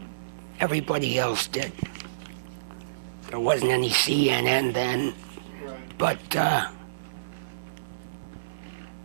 everybody else did. There wasn't any CNN then, Right. but uh,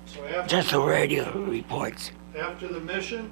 So after, just the radio reports. after the mission,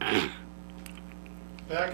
back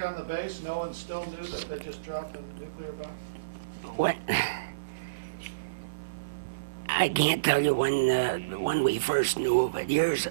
on the base, no one still knew that they just dropped a nuclear bomb? What? I can't tell you when uh, when we first knew of it. Here's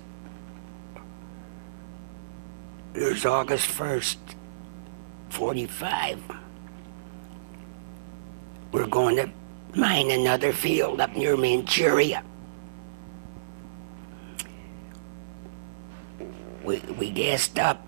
here's August first, forty-five. We're going to mine another field up near Manchuria. We we gassed up,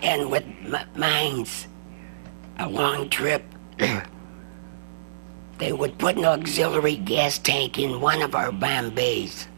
and with mines, a long trip. they would put an auxiliary gas tank in one of our bomb bays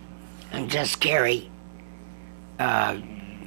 and just carry uh,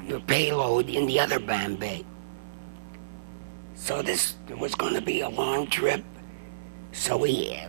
the payload in the other bomb bay. So this was going to be a long trip. So we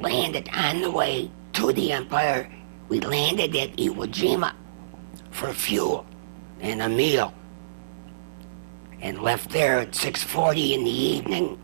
landed on the way to the Empire. We landed at Iwo Jima for fuel and a meal and left there at 6.40 in the evening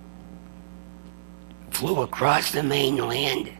flew across the mainland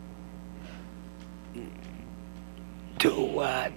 to uh,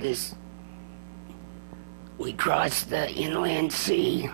this. We crossed the inland sea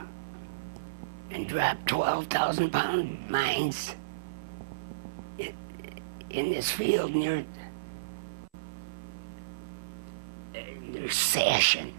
and dropped 12,000 pound mines in this field near, near Sashin.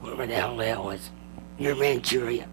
wherever the hell that was, near Manchuria.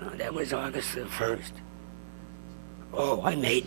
Uh, that was August the 1st. Oh, I made.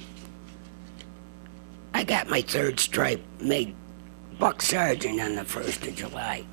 I got my third stripe, made Buck Sergeant on the 1st of July.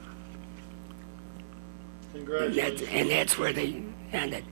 And that's, and that's where they ended.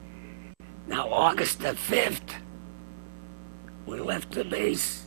Now, August the 5th, we left the base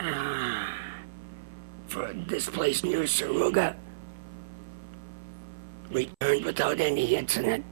uh, for this place near Tsuruga. Returned without any incident.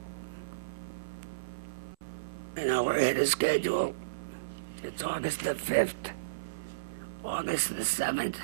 An hour ahead of schedule. It's August the 5th. August the 7th.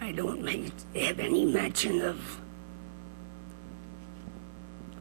I don't make, have any mention of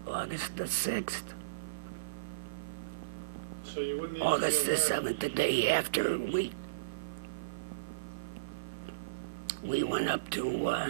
August the 6th. So you wouldn't even. August the bad. 7th, the day after we we went up to uh,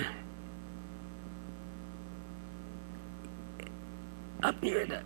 up near the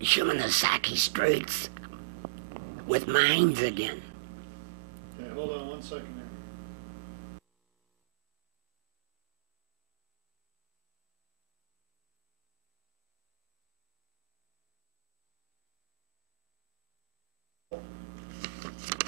Shimonoseki Straits with mines again. Okay, hold on one second there.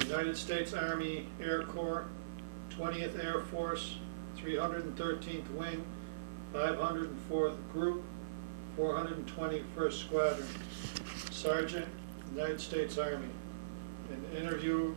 United States Army Air Corps, 20th Air Force, 313th Wing, 504th Group, 421st Squadron. Sergeant, United States Army. An interview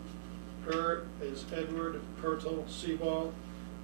her is Edward Purtill Seabald,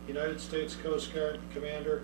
United States Coast Guard Commander,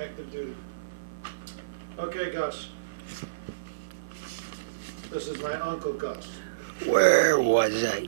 active duty. Okay, Gus. This is my uncle Gus. Where was I?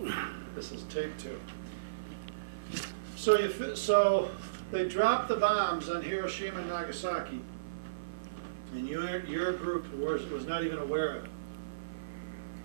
This is tape two. So you, so they dropped the bombs on Hiroshima and Nagasaki, and your, your group was, was not even aware of,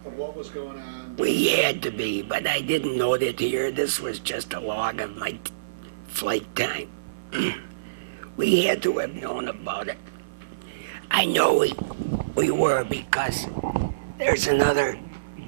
of what was going on. We had to be, but I didn't know that here. This was just a log of my flight time. we had to have known about it. I know we, we were because there's another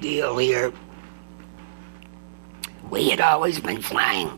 deal here. We had always been flying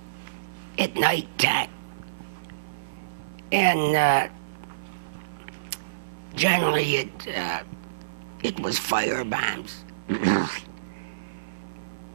at night time. And uh, generally it, uh, it was fire bombs.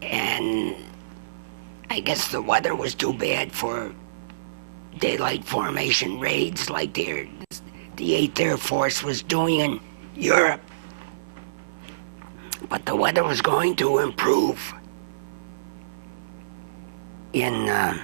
and I guess the weather was too bad for daylight formation raids like the, the 8th Air Force was doing in Europe. But the weather was going to improve in uh,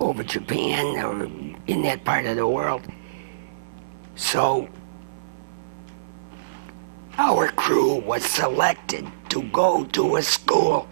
over Japan or in that part of the world. So our crew was selected to go to a school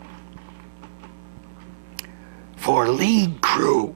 for lead crew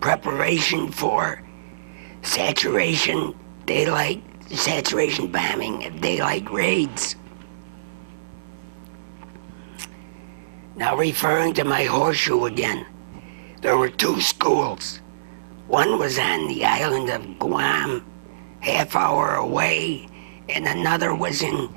preparation for saturation daylight saturation bombing and daylight raids now referring to my horseshoe again there were two schools one was on the island of guam half hour away and another was in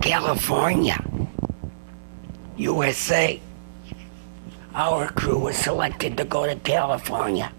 California, USA. Our crew was selected to go to California.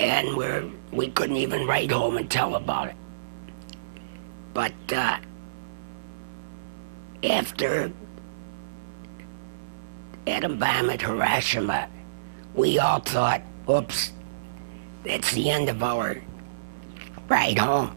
And we're, we couldn't even write home and tell about it. But uh, after atom bomb at Hiroshima, we all thought, oops, that's the end of our ride home.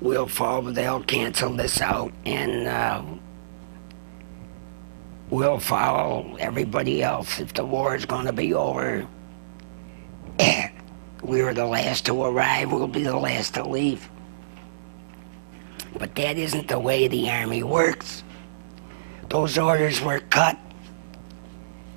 We'll fall, they'll cancel this out, and uh, we'll follow everybody else if the war is going to be over. we were the last to arrive, we'll be the last to leave. But that isn't the way the Army works. Those orders were cut,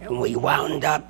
and we wound up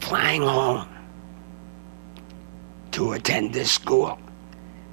flying home to attend this school.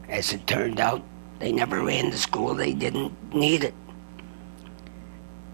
As it turned out, they never ran the school, they didn't need it.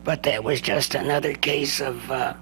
But that was just another case of uh,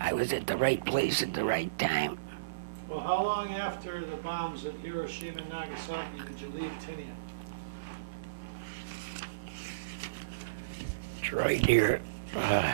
I was at the right place at the right time. Well, how long after the bombs at Hiroshima and Nagasaki did you leave Tinian? It's right here. Uh,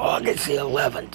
August the 11th.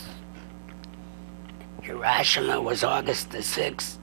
Hiroshima was August the 6th.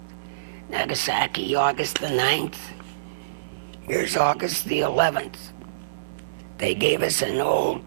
Nagasaki, August the 9th. Here's August the 11th. They gave us an old,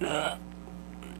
uh,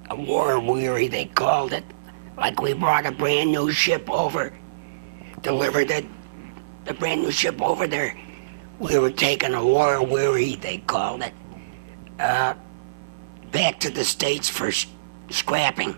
a war weary, they called it. Like we brought a brand new ship over, delivered it, the brand new ship over there. We were taking a war weary, they called it, uh, back to the States for scrapping.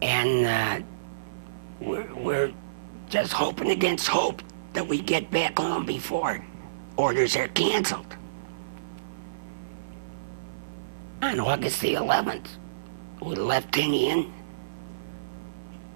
And uh, we're, we're just hoping against hope that we get back home before orders are canceled. On August the 11th, we left Tinian.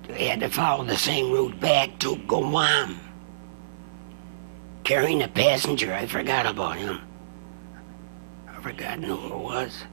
We had to follow the same route back to Guam, carrying a passenger. I forgot about him. I forgot who it was.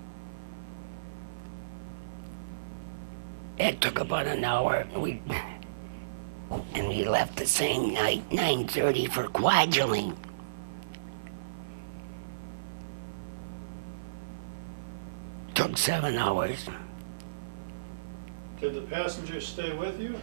It took about an hour. We and we left the same night, 9:30 for Kwajalein. Took seven hours. Did the passengers stay with you?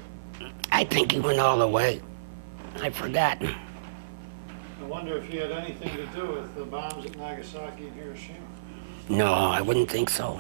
I think he went all the way. I forgot. I wonder if he had anything to do with the bombs at Nagasaki and Hiroshima. No, I wouldn't think so.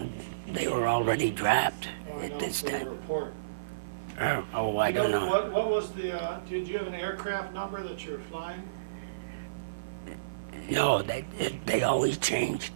They were already dropped Oh, at this time. Oh, I don't know. What, what was the, uh, did you have an aircraft number that you were flying? No, they they always changed.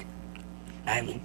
I mean,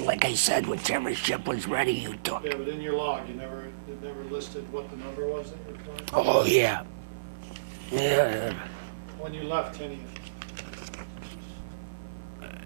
like I said, whichever ship was ready, you took. Yeah, but in your log, you never, it never listed what the number was that you were flying? Oh yeah, yeah. When you left Tinian?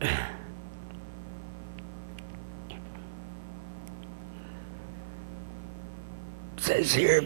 says here,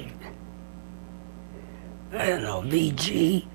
I don't know, VG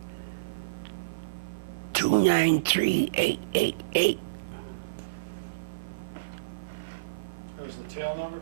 two nine three eight eight eight. That was the tail number?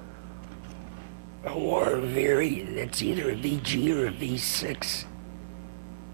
Or very, that's either a VG or a V6.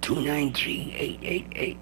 Two nine three eight eight eight.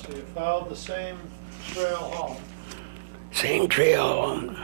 So you followed the same trail home, Same trail. You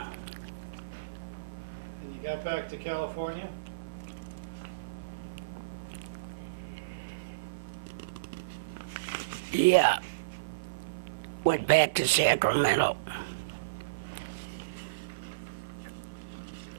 got back to California? yeah. Went back to Sacramento.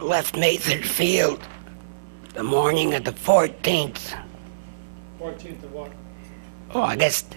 Left Mather Field the morning of the 14th. Fourteenth of what? August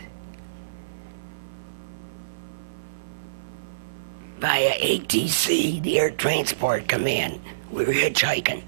via ATC, the Air Transport Command. We were hitchhiking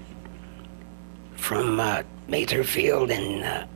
from uh, Mather Field in uh,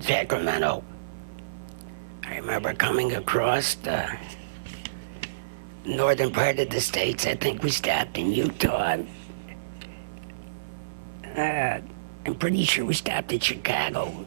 Sacramento. I remember coming across the northern part of the states. I think we stopped in Utah. Uh, I'm pretty sure we stopped at Chicago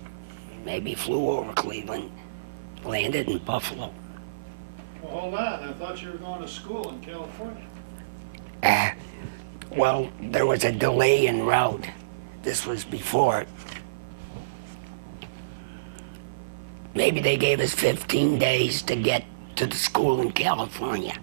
maybe flew over Cleveland, landed in Buffalo. Well, hold on, I thought you were going to school in California. Ah, well, there was a delay in route. This was before. Maybe they gave us 15 days to get to the school in California.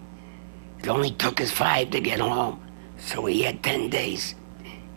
It only took us five to get home, so we had 10 days.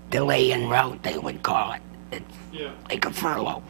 Delay in route, they would call it. It's Yeah, like a furlough.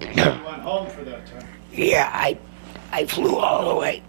you went home for that time. Yeah, I, I flew all the way,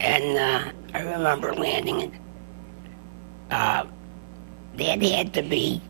and uh, I remember landing it. That had to be.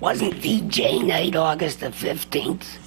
Wasn't VJ night August the fifteenth?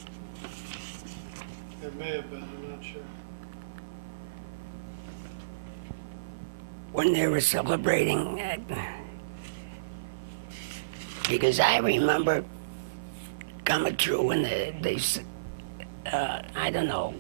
It may have been, I'm not sure. when they were celebrating. Uh, because I remember coming through when they, they uh, I don't know,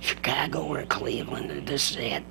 Chicago or Cleveland or this, that.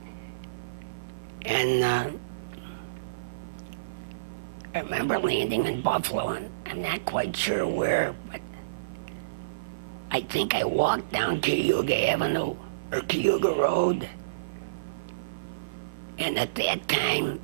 And uh, I remember landing in Buffalo, and I'm not quite sure where, but I think I walked down Cayuga Avenue or Cayuga Road. And at that time,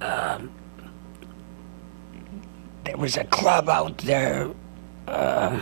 um, there was a club out there, uh,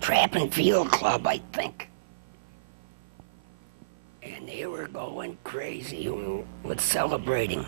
Trap and Field Club, I think. And they were going crazy with celebrating.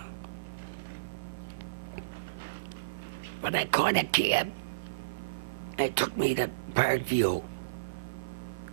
But I caught a cab. They took me to Parkview,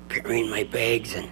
carrying my bags and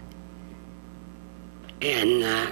and uh,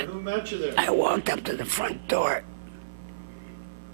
Who met you there? I walked up to the front door,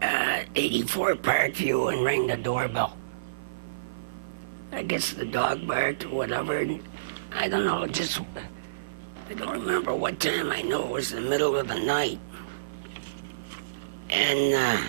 uh, 84 Parkview, and rang the doorbell. I guess the dog barked or whatever. and I don't know, just. I don't remember what time. I know it was the middle of the night. And, uh.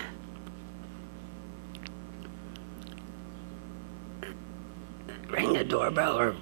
Rang the doorbell or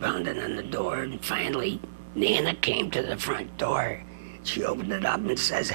pounded on the door, and finally Nana came to the front door. She opened it up and says,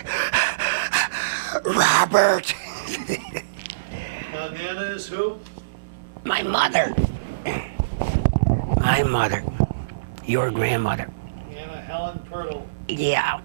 Robert, Now, Nana is who? my mother. My mother. Your grandmother. Nana Helen Purtill. Yeah.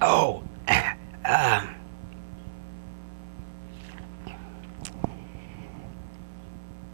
Oh, uh,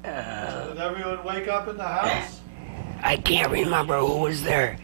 Did everyone wake up in the house? I can't remember who was there.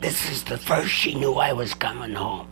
This is the first she knew I was coming home.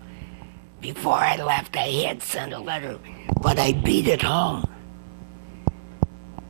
Before I left, I had sent a letter, but I beat it home.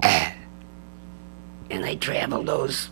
And I traveled those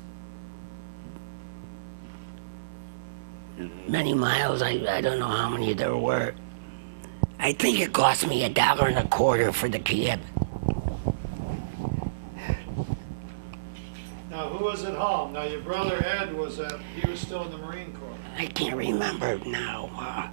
many miles. I, I don't know how many there were. I think it cost me a dollar and a quarter for the cab. Now, who was at home? Now, your brother Ed was at, he was still in the Marine Corps. I can't remember now. Uh,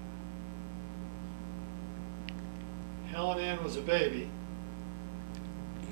Helen Ann was a baby,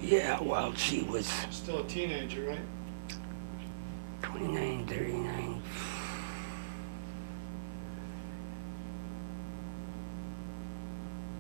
yeah, well, she was still a teenager, right? 29, 39.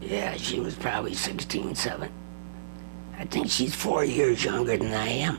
Yeah, she was probably 16, 7. I think she's four years younger than I am.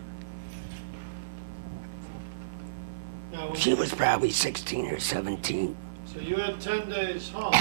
Now, when She was probably 16 or 17, So you had ten days home.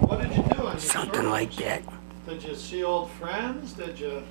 What did you do on your something like that. Did you see old friends? Did you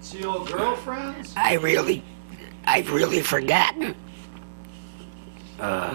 see old girlfriends? I really, I've really forgotten. Uh,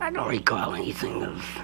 I don't recall anything of.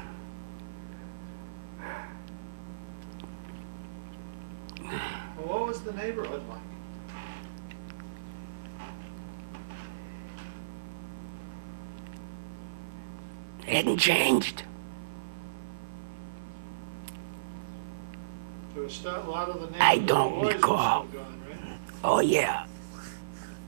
Well, what was the neighborhood like? It hadn't changed. A lot of the I don't recall. gone, right? Oh yeah,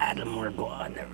Adam were gone. There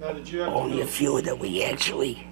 Now, did you have only a few that we actually.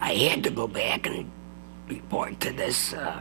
I had to go back and report to this uh,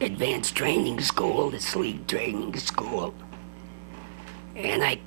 advanced training school, this league training school, and I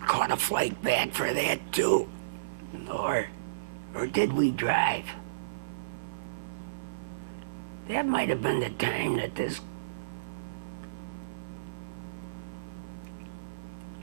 caught a flight back for that too. Or, or did we drive? That might have been the time that this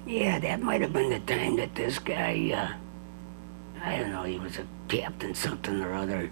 Yeah, that might have been the time that this guy, uh, I don't know, he was a captain something or other.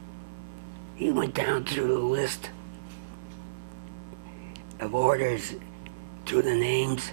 He went down through the list of orders, to the names.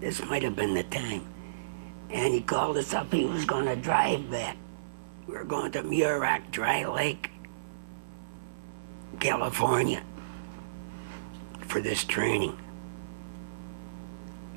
This might have been the time. And he called us up, he was going to drive back. We were going to Muroc Dry Lake, California, for this training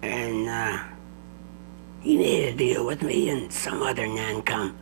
and uh, he made a deal with me and some other non-com.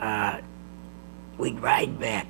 Uh, we'd ride back.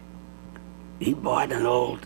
He bought an old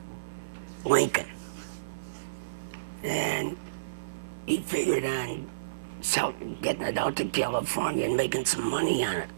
Lincoln, and he figured on getting it out to California and making some money on it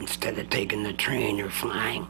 instead of taking the train or flying.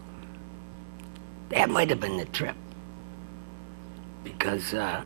That might have been the trip because. Uh,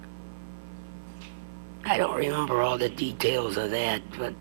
I don't remember all the details of that, but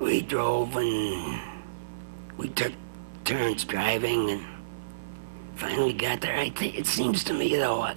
we drove and we took turns driving and finally got there. I think it seems to me though, uh,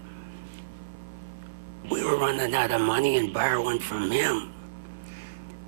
we were running out of money and borrowing from him.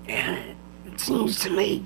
And it seems to me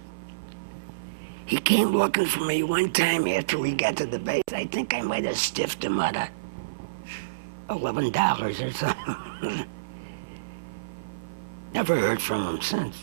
he came looking for me one time after we got to the base. I think I might have stiffed him out of eleven dollars or something. Never heard from him since.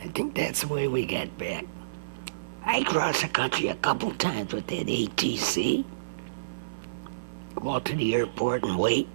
I think that's the way we got back. I crossed the country a couple times with that ATC. Go out to the airport and wait.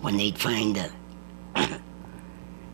When they'd find a,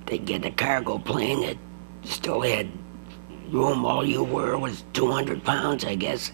they'd get a cargo plane that still had room. All you were was 200 pounds, I guess.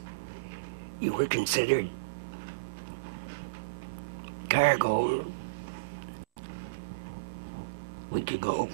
You were considered cargo. We could go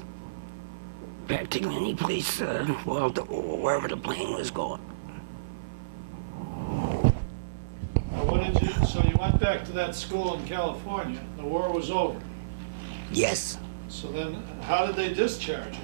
practically any place, uh, well, the, wherever the plane was going. Now, what did you, so you went back to that school in California, the war was over. Yes, So then, how did they discharge you?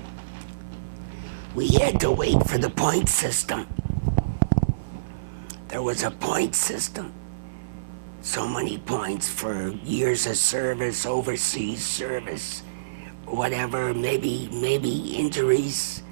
we had to wait for the point system. There was a point system. So many points for years of service, overseas service, whatever, maybe maybe injuries,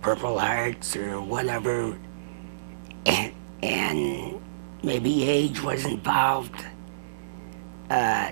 Purple Hearts or whatever, and, and maybe age was involved. Uh,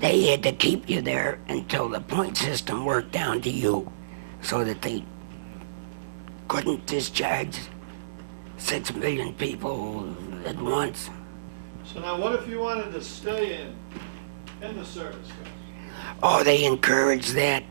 they had to keep you there until the point system worked down to you, so that they couldn't discharge six million people at once. So now, what if you wanted to stay in, in the service? Oh, they encourage that.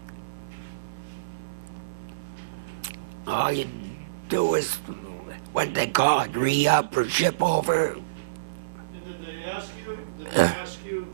All you do is what they call it, re-up or ship over. And did they ask you, did they ask you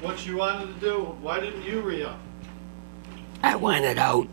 what you wanted to do? Why didn't you re-up? I wanted out.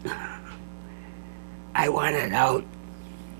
I wanted out.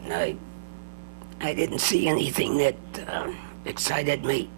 I, I didn't see anything that uh, excited me.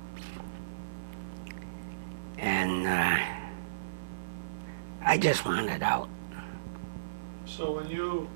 And uh, I just wanted out. So when you,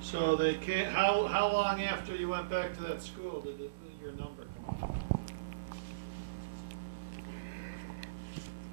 so they can't, how, how long after you went back to that school did it, your number come up?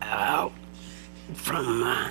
Uh, from uh,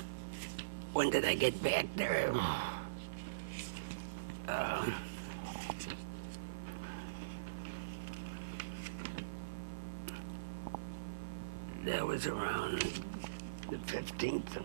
when did I get back there? Uh, that was around the 15th of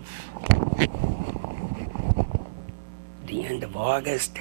the end of August.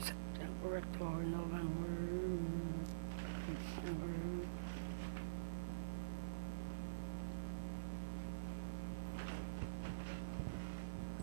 September, October, November, December.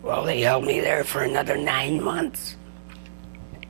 Well, they held me there for another nine months,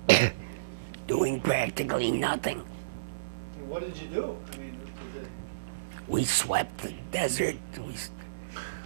doing practically nothing. And what did you do? We swept the desert. We,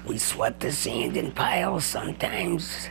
we swept the sand in piles sometimes.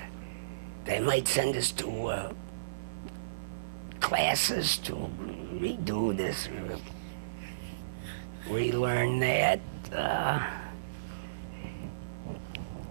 They might send us to uh, classes to redo this relearn that. Uh,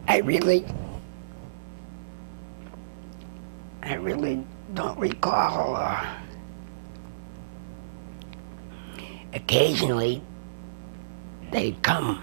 I really, I really don't recall. Uh, occasionally, they'd come.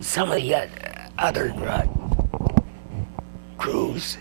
Some of the oth- other uh, crews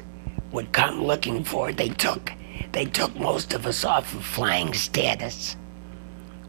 would come looking for. it. They took, they took most of us off of flying status,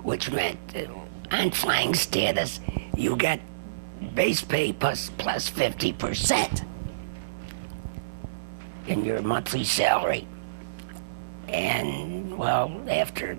which meant uh, on flying status you get base pay plus, plus plus fifty percent in your monthly salary. And well, after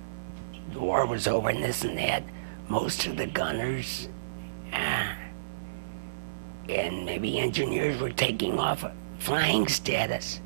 the war was over and this and that, most of the gunners uh, and maybe engineers were taking off flying status.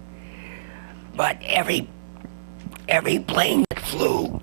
But every every plane that flew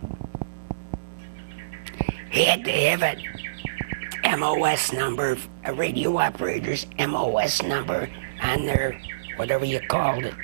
had to have a MOS number, a radio operator's MOS number on their whatever you called it,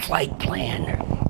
flight plan.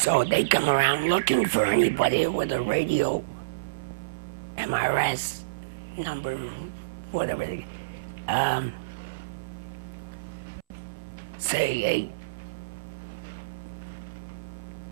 So they come around looking for anybody with a radio MOS number, whatever. They, um, say, hey,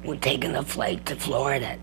we're taking a flight to Florida.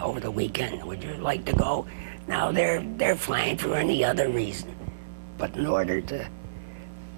over the weekend. Would you like to go? Now they're they're flying for any other reason, but in order to,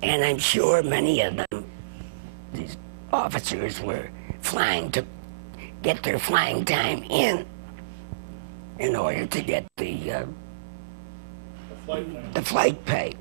and I'm sure many of them, these officers were flying to get their flying time in, in order to get the uh, The flight the flight pay.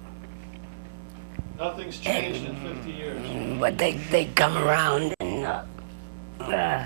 Nothing's changed in fifty years. But they they come around and uh, uh,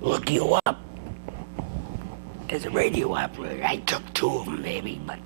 look you up as a radio operator. I took two of them, maybe, but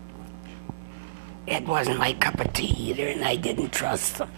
it wasn't my cup of tea either, and I didn't trust them.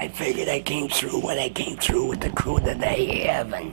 I figured I came through what I came through with the crew that they have, and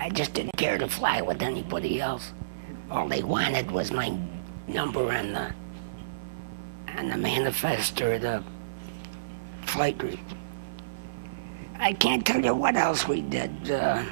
I just didn't care to fly with anybody else. All they wanted was my number on the on the manifest or the flight route. I can't tell you what else we did. Uh,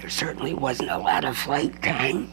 there certainly wasn't a lot of flight time.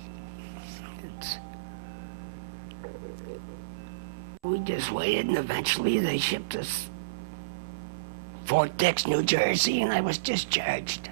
We just waited, and eventually they shipped us Fort Dix, New Jersey, and I was discharged.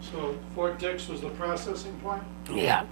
So Fort Dix was the processing plant? Yeah,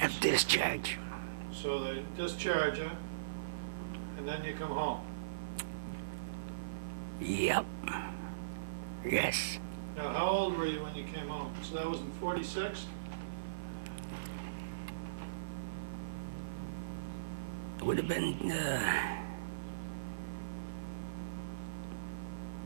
at discharge. So they discharge you, and then you come home? Yep. Yes. Now, how old were you when you came home? So that was in 46? Would have been uh,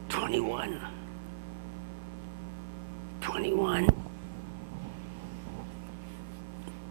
21. 21.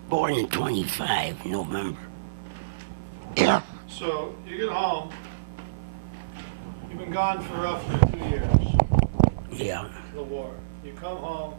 Born in 25, November. Yeah. So you get home, you've been gone for roughly two years, Yeah. the war. You come home,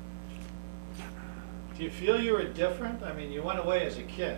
do you feel you were different? I mean, you went away as a kid.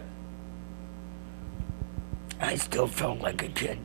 I still felt like a kid.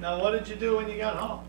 Now, what did you do when you got home?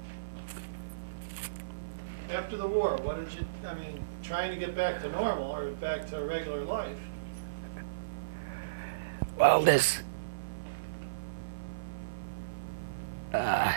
After the war, what did you, I mean, trying to get back to normal or back to regular life? well, this. Uh,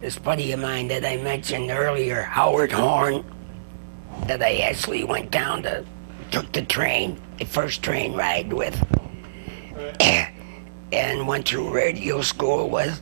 this buddy of mine that I mentioned earlier, Howard Horn, that I actually went down to, took the train, first train ride with, Right? and went through radio school with.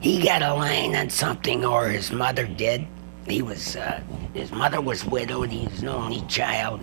He got a line on something, or his mother did. He was, uh, his mother was widowed. He was an only child.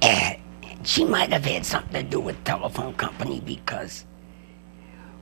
And she might have had something to do with telephone company because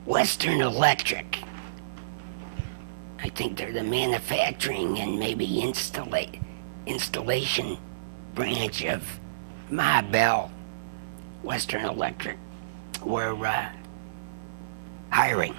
Western Electric, I think they're the manufacturing and maybe installa- installation branch of Ma Bell, Western Electric, were uh, hiring.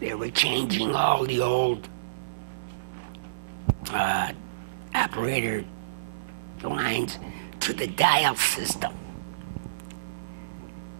They were changing all the old uh, operator lines to the dial system.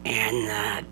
And uh,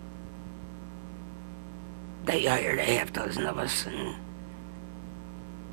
they hired a half dozen of us and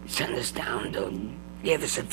sent us down to give us a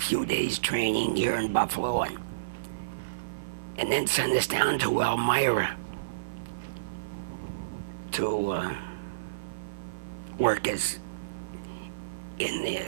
few days training here in Buffalo and, and then send us down to Elmira to uh, work as in the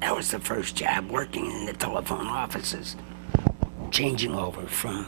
that was the first job working in the telephone offices, changing over from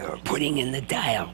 or putting in the dial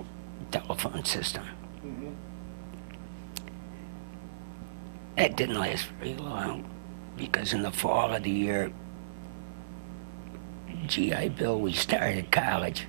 telephone system. Mhm. That didn't last very long because in the fall of the year, GI Bill, we started college.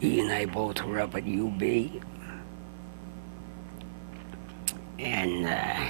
He and I both were up at UB. And uh,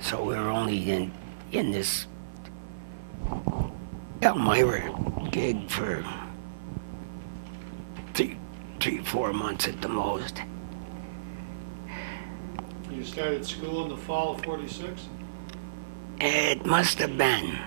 so we were only in, in this Elmira gig for three, three, four months at the most. You started school in the fall of forty-six? It must have been.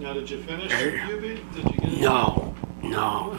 Now, did you finish Er, UB? Did you get? No, no.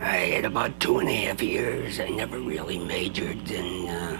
I had about two and a half years. I never really majored, and uh,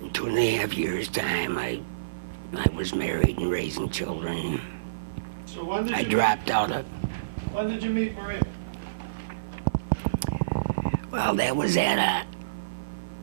in two and a half years' time, I I was married and raising children. So when did I you? dropped out of. When did you meet Maria? Well, that was Anna.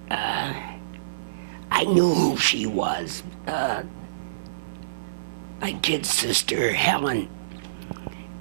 Uh, I knew who she was. Uh, my kid sister, Helen,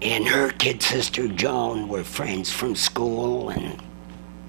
and her kid sister, Joan, were friends from school and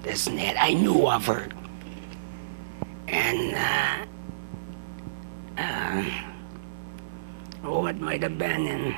this and that. I knew of her. And, uh, uh, oh, it might have been in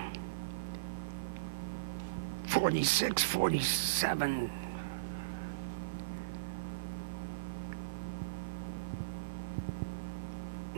46, 47.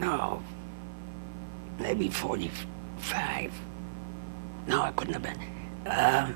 No, maybe 45. No, I couldn't have been. Uh,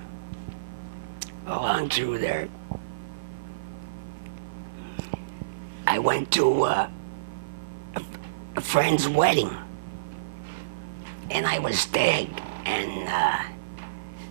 along through there. I went to uh, a, a friend's wedding, and I was tagged. And uh,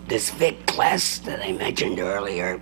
this Vic Kless that I mentioned earlier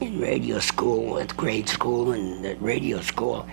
in radio school, at grade school and at radio school,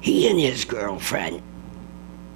he and his girlfriend,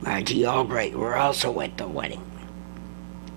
Margie Albright, were also at the wedding.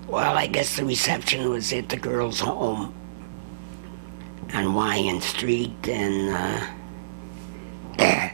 Well, I guess the reception was at the girl's home on Wyan Street, and uh,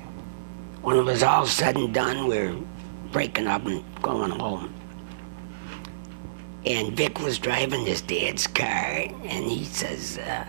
when it was all said and done, we are breaking up and going home. And Vic was driving his dad's car, and he says, uh,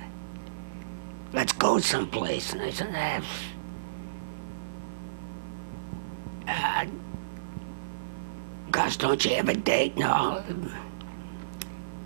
"Let's go someplace." And I said, ah, uh, Gus, don't you have a date? No.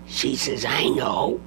She says, I know.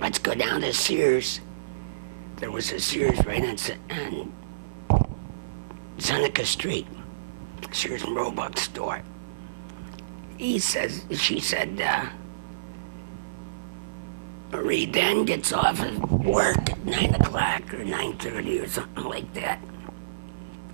Let's go down to Sears. There was a Sears right on, on Seneca Street. Sears and Roebuck store. He says, she said, uh, Marie then gets off of work at 9 o'clock or 9.30 or something like that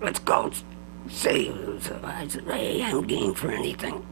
let's go see. I said, hey, I'm game for anything.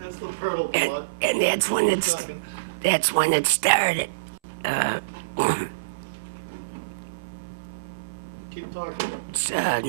That's the Purtill And, plot. and that's when it's, that's when it started. Uh, Keep talking. it's, uh,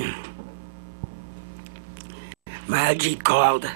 Margie called,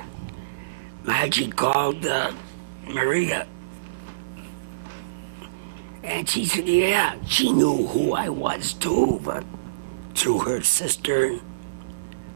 Margie called, uh, Maria. And she said, yeah, she knew who I was too, but through her sister.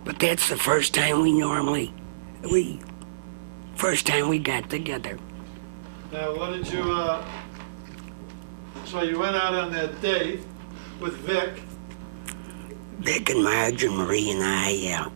But that's the first time we normally, we, first time we got together. Now, what did you, uh, so you went out on that date with Vic. Vic and Marge and Marie and I, yeah.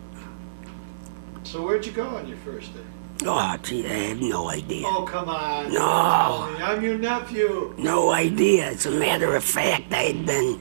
So where'd you go on your first date? Oh, gee, I have no idea. Oh, come on. No. I'm your nephew. No idea. As a matter of fact, I had been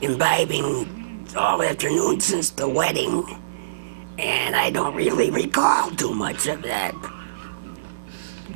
imbibing all afternoon since the wedding, and I don't really recall too much of that.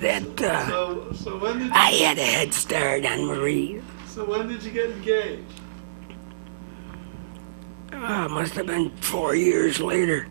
That, uh, So, so when did, I had a head start on Marie. so when did you get engaged? Oh, must have been four years later.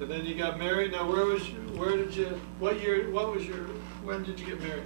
And then you got married. Now, where was, you, where did you, what year, what was your, when did you get married?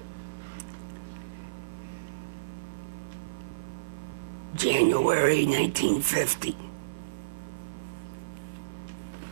January 1950.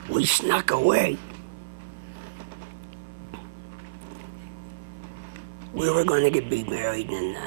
We snuck away. We were going to get be married, and uh,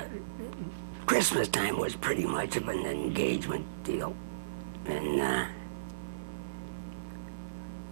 Christmas time was pretty much of an engagement deal, and uh,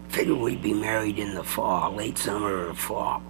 figured we'd be married in the fall, late summer or fall.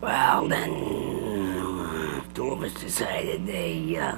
Well, then two of us decided they. Uh,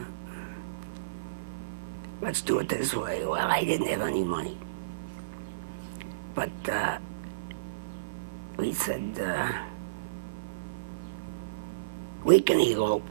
let's do it this way. Well, I didn't have any money. But uh, we said, uh, we can elope.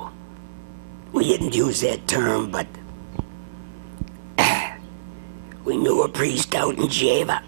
We didn't use that term, but we knew a priest out in Java,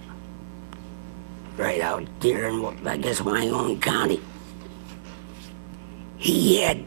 right out there in, I guess, Wyoming County. He had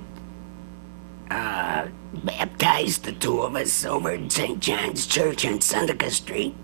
uh, baptized the two of us over in St. John's Church on Seneca Street,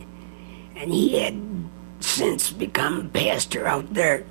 and he had since become pastor out there.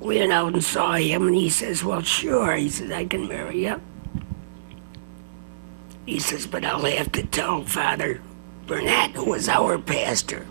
We went out and saw him, and he says, Well, sure. He says, I can marry you. He says, But I'll have to tell Father Burnett, who was our pastor.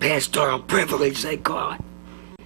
Pastoral privilege, they call it.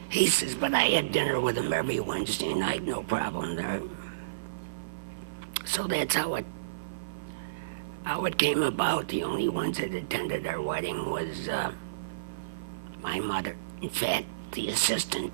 He says, but I had dinner with him every Wednesday night, no problem there. So that's how it how it came about. The only ones that attended our wedding was uh, my mother. In fact, the assistant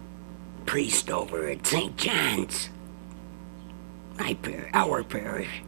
priest over at St. John's, my par- our parish,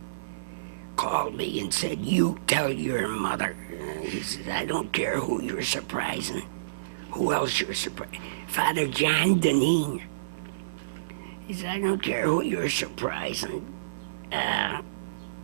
called me and said, "You tell your mother." He says, "I don't care who you're surprising, who else you're surprising." Father John Deneen. He says, "I don't care who you're surprising." Uh,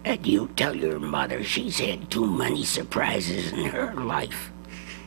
and you tell your mother she's had too many surprises in her life.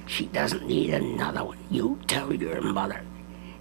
She doesn't need another one. You tell your mother.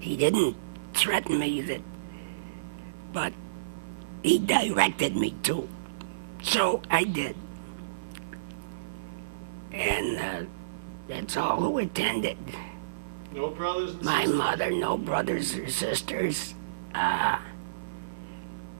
He didn't threaten me that, but he directed me to. So I did. And uh, that's all who attended. No brothers and My mother, no brothers or sisters. Uh,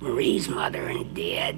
Marie's mother and dad.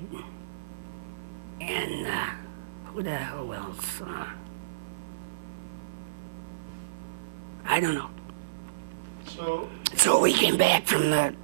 And uh, who the hell else? Uh, I don't know. So, So we came back from the.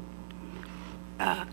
Uh,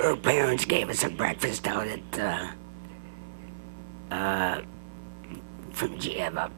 her parents gave us a breakfast out at. Uh, from Java.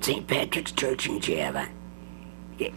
St. Patrick's Church in Java. G-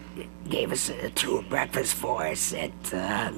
gave us a, a breakfast for us at uh,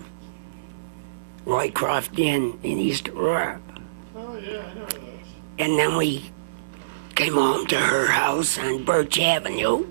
Roycroft Inn in East Aurora. oh yeah, I know those. And then we came home to her house on Birch Avenue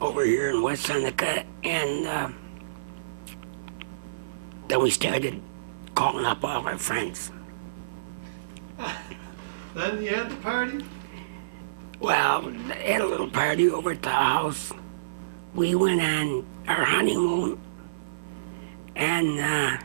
over here in West Seneca. And uh, then we started calling up all our friends. Then you had the party? Well, had a little party over at the house. We went on our honeymoon. And uh,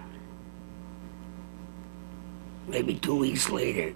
maybe two weeks later,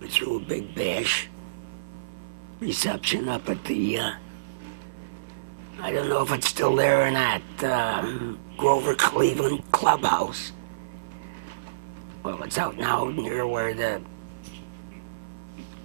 we threw a big bash reception up at the, uh, I don't know if it's still there or not, um, Grover Cleveland Clubhouse. Well, it's out now near where the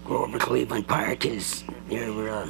Grover Cleveland Park is near uh,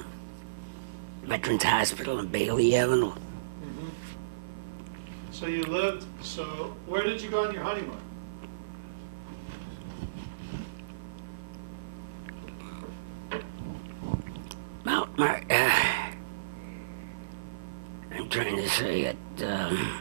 Veterans Hospital in Bailey Avenue. So you lived, so where did you go on your honeymoon? Mount Mar. Uh, I'm trying to say it. Um,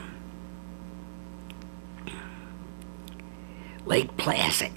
Lake Placid.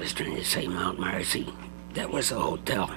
Was trying to say Mount Marcy. That was a hotel.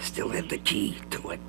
Still have the key to it.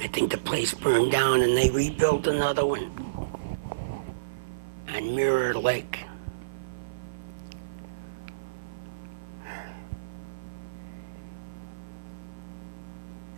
I think the place burned down and they rebuilt another one on Mirror Lake.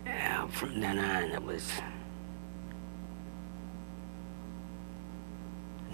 Yeah, from then on, it was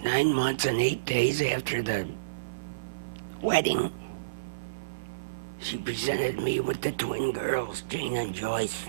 nine months and eight days after the wedding. She presented me with the twin girls, Jane and Joyce.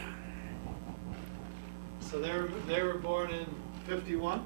So they were, they were born in fifty-one?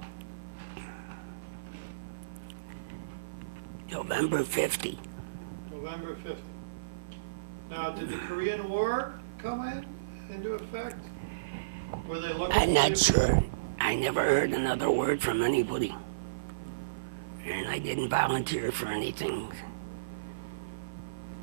November 50. November fifty. Now, did the Korean War come in, into effect? Were they looking? I'm not sure. I never heard another word from anybody. And I didn't volunteer for anything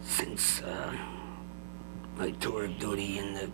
since uh, my tour of duty in the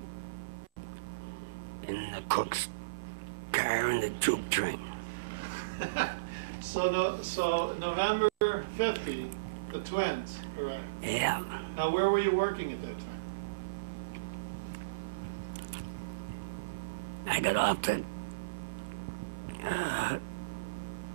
in the cook's car in the troop train. So no, so November fifty, the twins, correct. Yeah. Now, where were you working at that time? I got off the uh,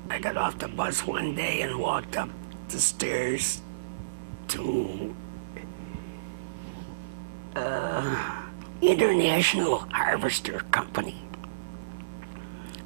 I got off the bus one day and walked up the stairs to uh, International Harvester Company.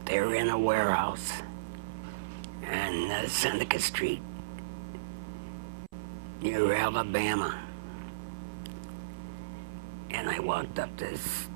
They're in a warehouse on uh, Seneca Street near Alabama. And I walked up this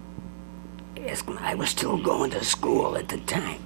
I was still going to school at the time.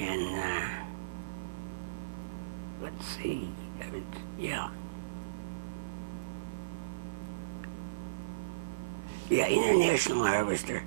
And uh, let's see. Evans, Yeah. Yeah, International Harvester.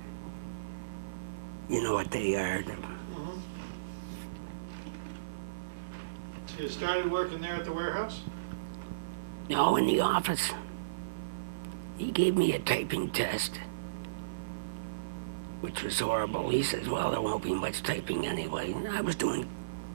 You know what they are. the- So you started working there at the warehouse? No, in the office. He gave me a typing test, which was horrible. He says, well, there won't be much typing anyway. I was doing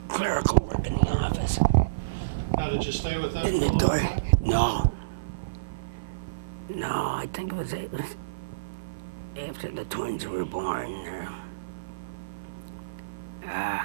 clerical work in the office. How did you stay with them? In Inventory. time? No. No, I think it was, it was after the twins were born. Or, uh,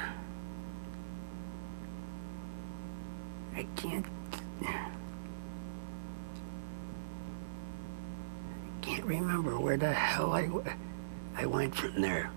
I can't. I can't remember where the hell I, w- I went from there.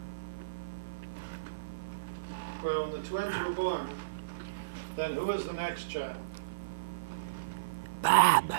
Well, when the twins were born, then who was the next child? Bob.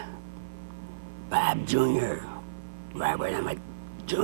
Bob Jr. Robert Emmett Jr.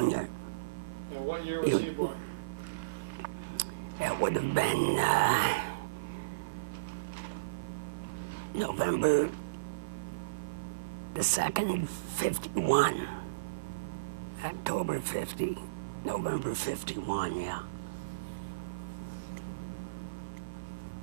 And what year was You- he born? That would have been uh, November the 2nd, 51. October 50. November 51, yeah.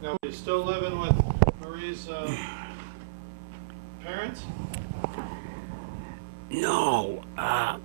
Now, are you still living with Marie's uh, parents? No, uh,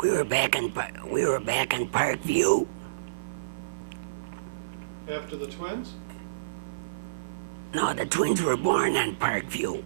we were back in we were back in Parkview. After the twins? No, the twins were born in Parkview.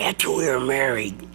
After we were married,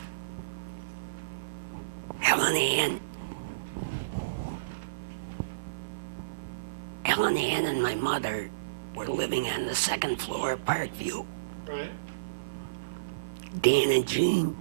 Helen Ann, Helen Ann and my mother were living on the second floor of Parkview. Right? Dan and Jean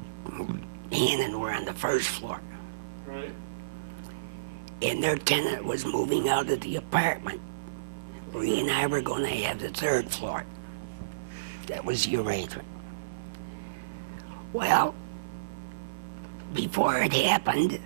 Hannon were on the first floor, Right? and their tenant was moving out of the apartment. Marie and I were going to have the third floor. That was the arrangement. Well, before it happened,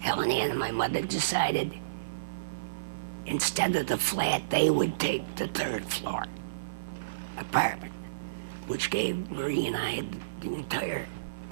Helen and my mother decided instead of the flat, they would take the third floor apartment, which gave Marie and I the entire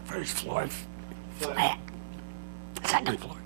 first floor flat, second floor,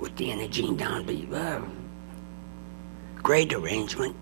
with and Jean down. Uh, great arrangement.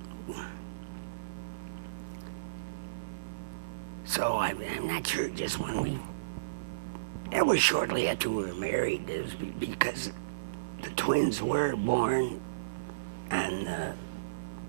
So I'm, I'm not sure just when we. That was shortly after we were married. It was because the twins were born on uh,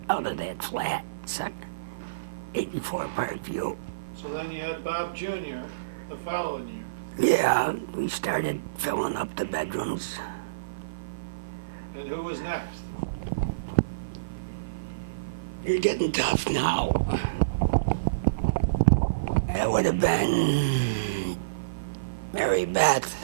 out of that flat, sec- 84 Parkview. So then you had Bob Jr. the following year. Yeah, we started filling up the bedrooms. And who was next? You're getting tough now. That would have been Mary Beth.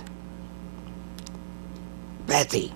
Bethy.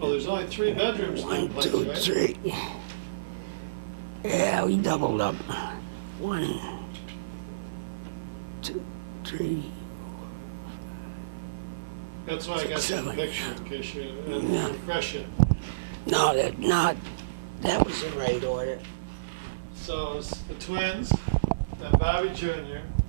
Well, there's only three bedrooms One, place, two, right? three. Yeah, we doubled up. One, two, three. That's why I got you the picture, in case you, uh, Yeah. refresh it. No, that not. That was the right order. So it's the twins, then Bobby Jr.,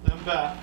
then Beth.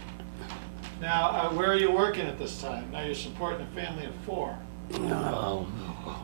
Now, uh, where are you working at this time? Now you're supporting a family of four. No,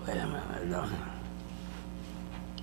wait a minute. no.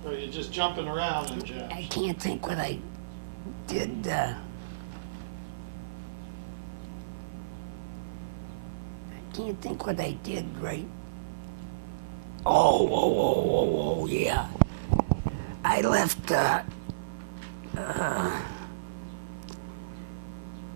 Or you're just jumping around jobs? I can't think what I did. Uh, I can't think what I did right. Oh, oh, oh, oh, oh, yeah. I left uh, uh,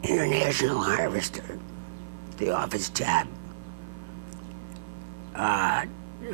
International Harvester, the office job, uh,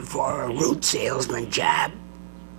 for a route salesman job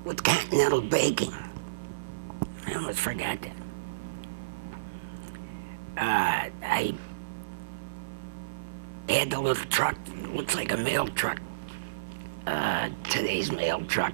with Continental Baking. I almost forgot that. Uh, I had the little truck, looks like a mail truck, uh, today's mail truck,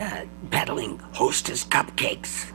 uh, peddling hostess cupcakes,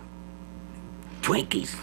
Twinkies.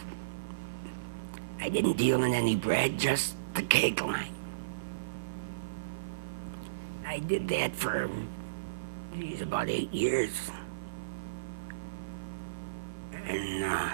I didn't deal in any bread, just the cake line. I did that for, geez, about eight years. And, uh,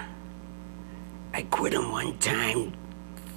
I quit him one time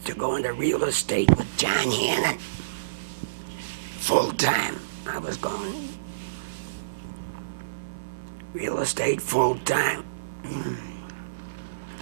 to go into real estate with John Hannon. Full time. I was going real estate full time.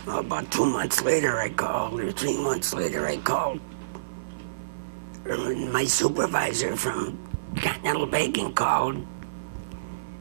Well, about two months later, I called, or three months later, I called. My supervisor from Continental Baking called.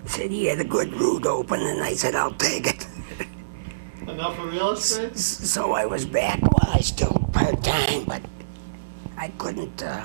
Said he had a good route open, and I said, I'll take it. Enough of real estate? So I was back. Well, I still part time, but I couldn't. Uh,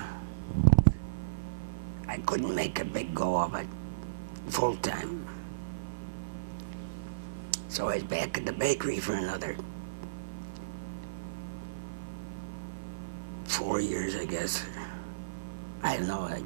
I couldn't make a big go of it full time. So I was back at the bakery for another four years, I guess. I don't know, like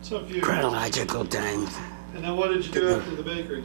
So if you, chronological time. and then what did you do after the bakery?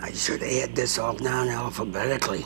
I should have had this all down alphabetically.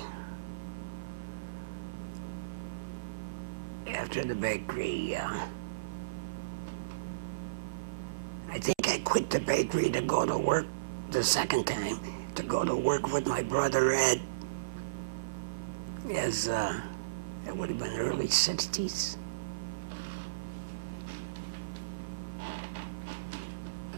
After the bakery, uh, I I quit the bakery to go to work the second time, to go to work with my brother Ed. As, uh, it would have been early 60s.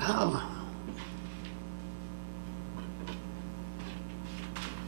Oh.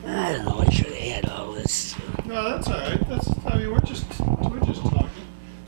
I don't know, I should have had all this. No, that's all right. That's, I mean, we're just, we're just talking.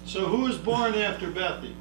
So who was born after Bethy?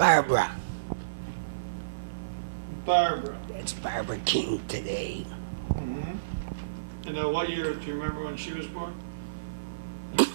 Barbara. Barbara. That's Barbara King today. Mm-hmm. And then what year, do you remember when she was born?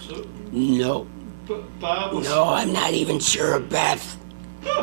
So, No, B- Bob was. no, I'm not even sure of Beth.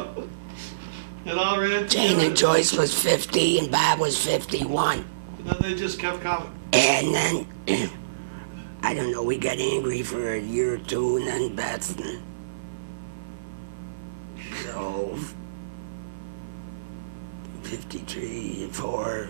It all ran Jane and Joyce was 50 and Bob was 51. And then they just kept coming. And then, I don't know, we got angry for a year or two and then Beth. And so, 53, 4,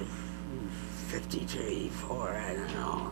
53, 4, I don't know.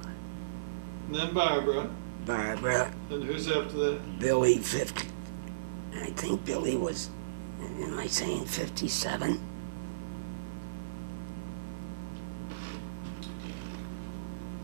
And then Barbara. Barbara, And who's after that? Billy 50. I think Billy was, am I saying 57?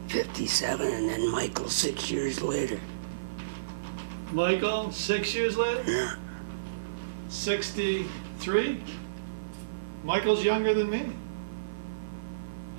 Fifty-seven, and then Michael six years later. Michael, six years later? Yeah, 63? Michael's younger than me.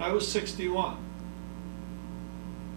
I was 61.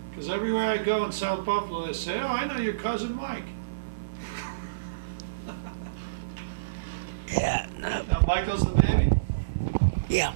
Because everywhere I go in South Buffalo, they say, Oh, I know your cousin Mike. yeah, no, Now, Michael's the baby? yeah.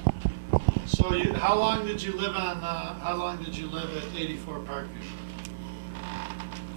So, you, how long did you live on, uh, how long did you live at 84 Parkview?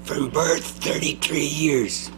From birth, thirty-three years.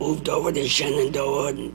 Moved over to Shenandoah in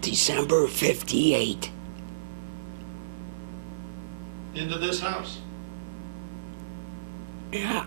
December fifty-eight. Into this house? Yeah.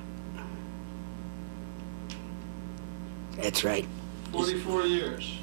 That's right. 44 years.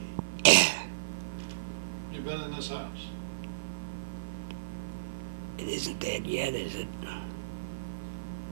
You've been in this house. It isn't dead yet, is it?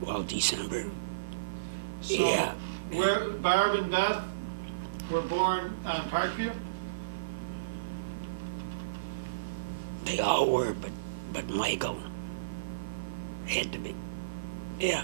Well, December. So, Yeah. Where Barb and Beth were born on Parkview? They all were, but but Michael had to be. Yeah.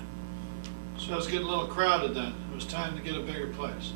So it was getting a little crowded then. It was time to get a bigger place.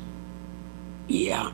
Yeah.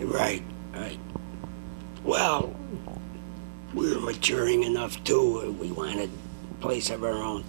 Right, right. Well, we were maturing enough too. We wanted a place of our own.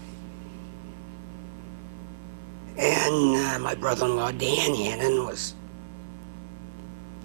And uh, my brother-in-law Dan Hannon was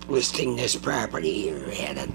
listing this property or had it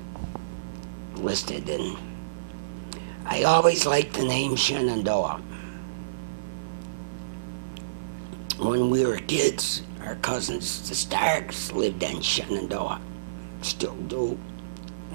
listed, and I always liked the name Shenandoah. When we were kids, our cousins, the Starks, lived in Shenandoah, still do.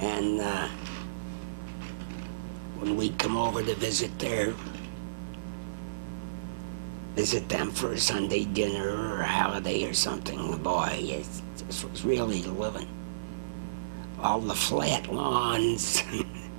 And uh, when we'd come over to visit there, visit them for a Sunday dinner or a holiday or something, boy, it, this was really living. All the flat lawns,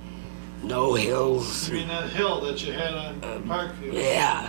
no hills. You mean that hill that you had on Parkview? Yeah.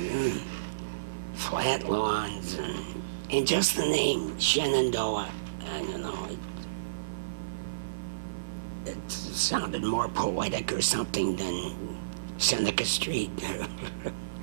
Mm. Flat lawns and, and just the name Shenandoah. I don't know. It, it sounded more poetic or something than Seneca Street.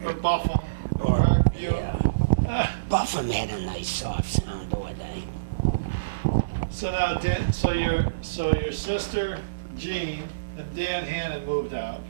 Or Buffalo? Or yeah. Buffum had a nice soft sound over there. So now, Dan, so your, so your sister Jean and Dan Hannon moved out.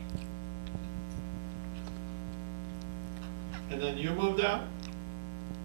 And then you moved out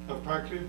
of Parkview?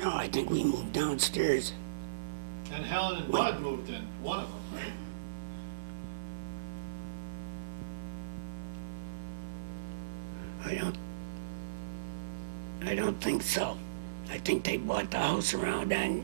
No, I think we moved downstairs. And Helen and Bud moved in, one of them, right? I don't. I don't think so. I think they bought the house around on.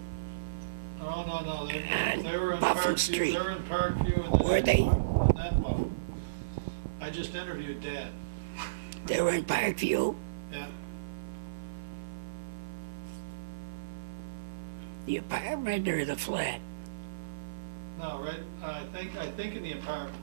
Oh, no, no, they, And they were in Parkview, Street. they were in Parkview and then. Were they? And then. I just interviewed Dad, They were in Parkview. yeah. The apartment or the flat? No, right, I think, I think in the apartment.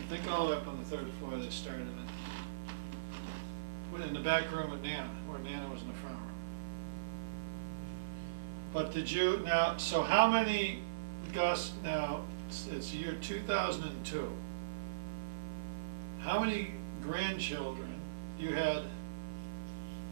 I think all the way up on the third floor they started in the back room at Nana, where Nana was in the front room. But did you, now, so how many, Gus, now, it's- it's year two thousand and two. How many grandchildren, you had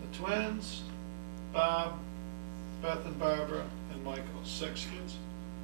the twins, Bob, Beth and Barbara, and Michael, six kids?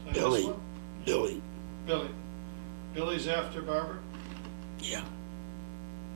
Did I miss Billy. Billy. Billy. Billy's after Barbara? Yeah.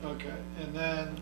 Okay, and then,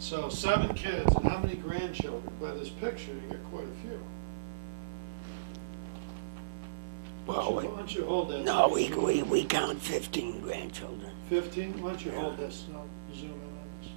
so seven kids, and how many grandchildren? By this picture, you got quite a few. Why Well, don't we, you- why don't you hold that? no, we, we, we count 15 grandchildren. Fifteen, why don't you hold this, and I'll zoom in on this.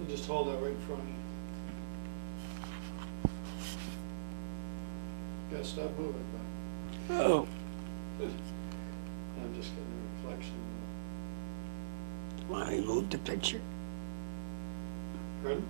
And just hold that right in front of you. Gotta stop moving, but Oh. I'm just reflection. Want to move the picture? Pardon?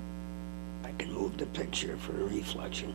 I can move the picture for a reflection.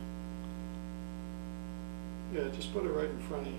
Yeah, just put it right in front of you.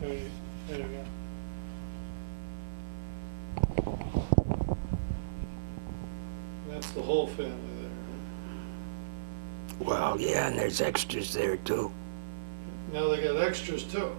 There you, there you go. That's the whole family there. Well, yeah, and there's extras there too. Now they got extras too.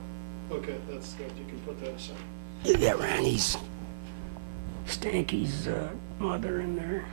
Okay, that's good, you can put that aside. You got Ronnie's, Stanky's uh, mother in there.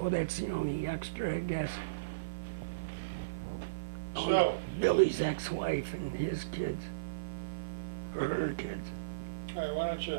Oh, that's the only extra, I guess. Oh, So, Billy's ex-wife and his kids, or her kids. all right, why don't you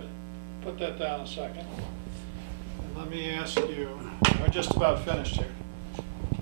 put that down a second? And let me ask you, we're just about finished here.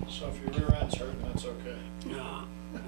So if your rear end's hurting, that's okay. No,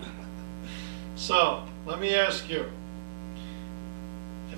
So, let me ask you,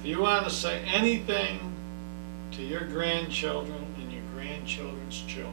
if you want to say anything to your grandchildren and your grandchildren's children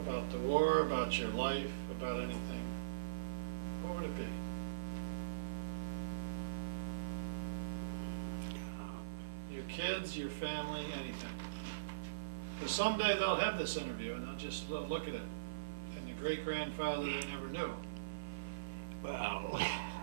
about the war, about your life, about anything, what would it be? Your kids, your family, anything. Because someday they'll have this interview and they'll just look at it. And the great grandfather they never knew. well,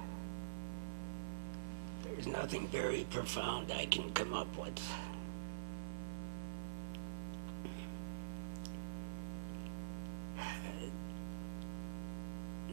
there's nothing very profound I can come up with.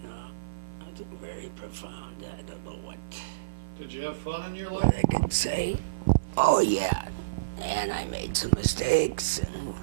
No, nothing very profound. I don't know what. Did you have fun in your life? I can say. Oh yeah, and I made some mistakes, and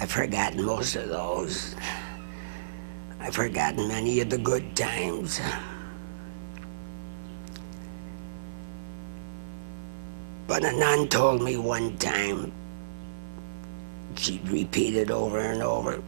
I've forgotten most of those. I've forgotten many of the good times. But a nun told me one time, she'd repeat it over and over,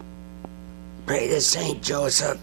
pray to Saint Joseph.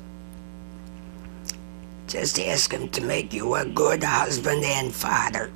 Just ask him to make you a good husband and father.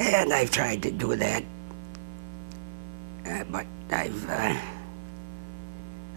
And I've tried to do that. Uh, but I've, uh,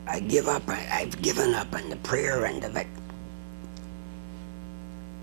I give up, I, I've given up on the prayer end of it.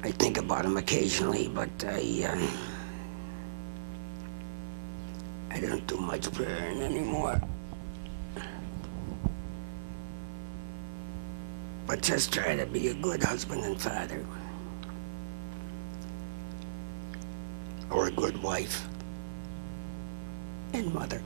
I think about him occasionally, but I, uh, I don't do much praying anymore. But just try to be a good husband and father. Or a good wife and mother.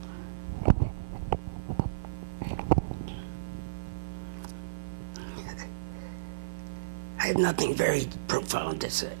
I have nothing very profound to say.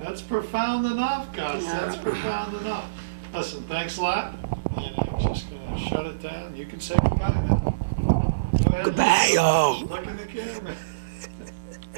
That's profound enough, Gus. That's profound enough. Listen, thanks a lot. And I'm just gonna shut it down. You can say goodbye now. Go ahead. Goodbye, all. Look in the camera.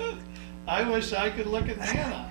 I wish I could look at Nana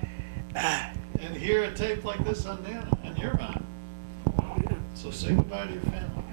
and hear a tape like this on Nana and your mom. So say goodbye to your family.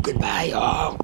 Goodbye, all.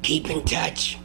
Keep in touch.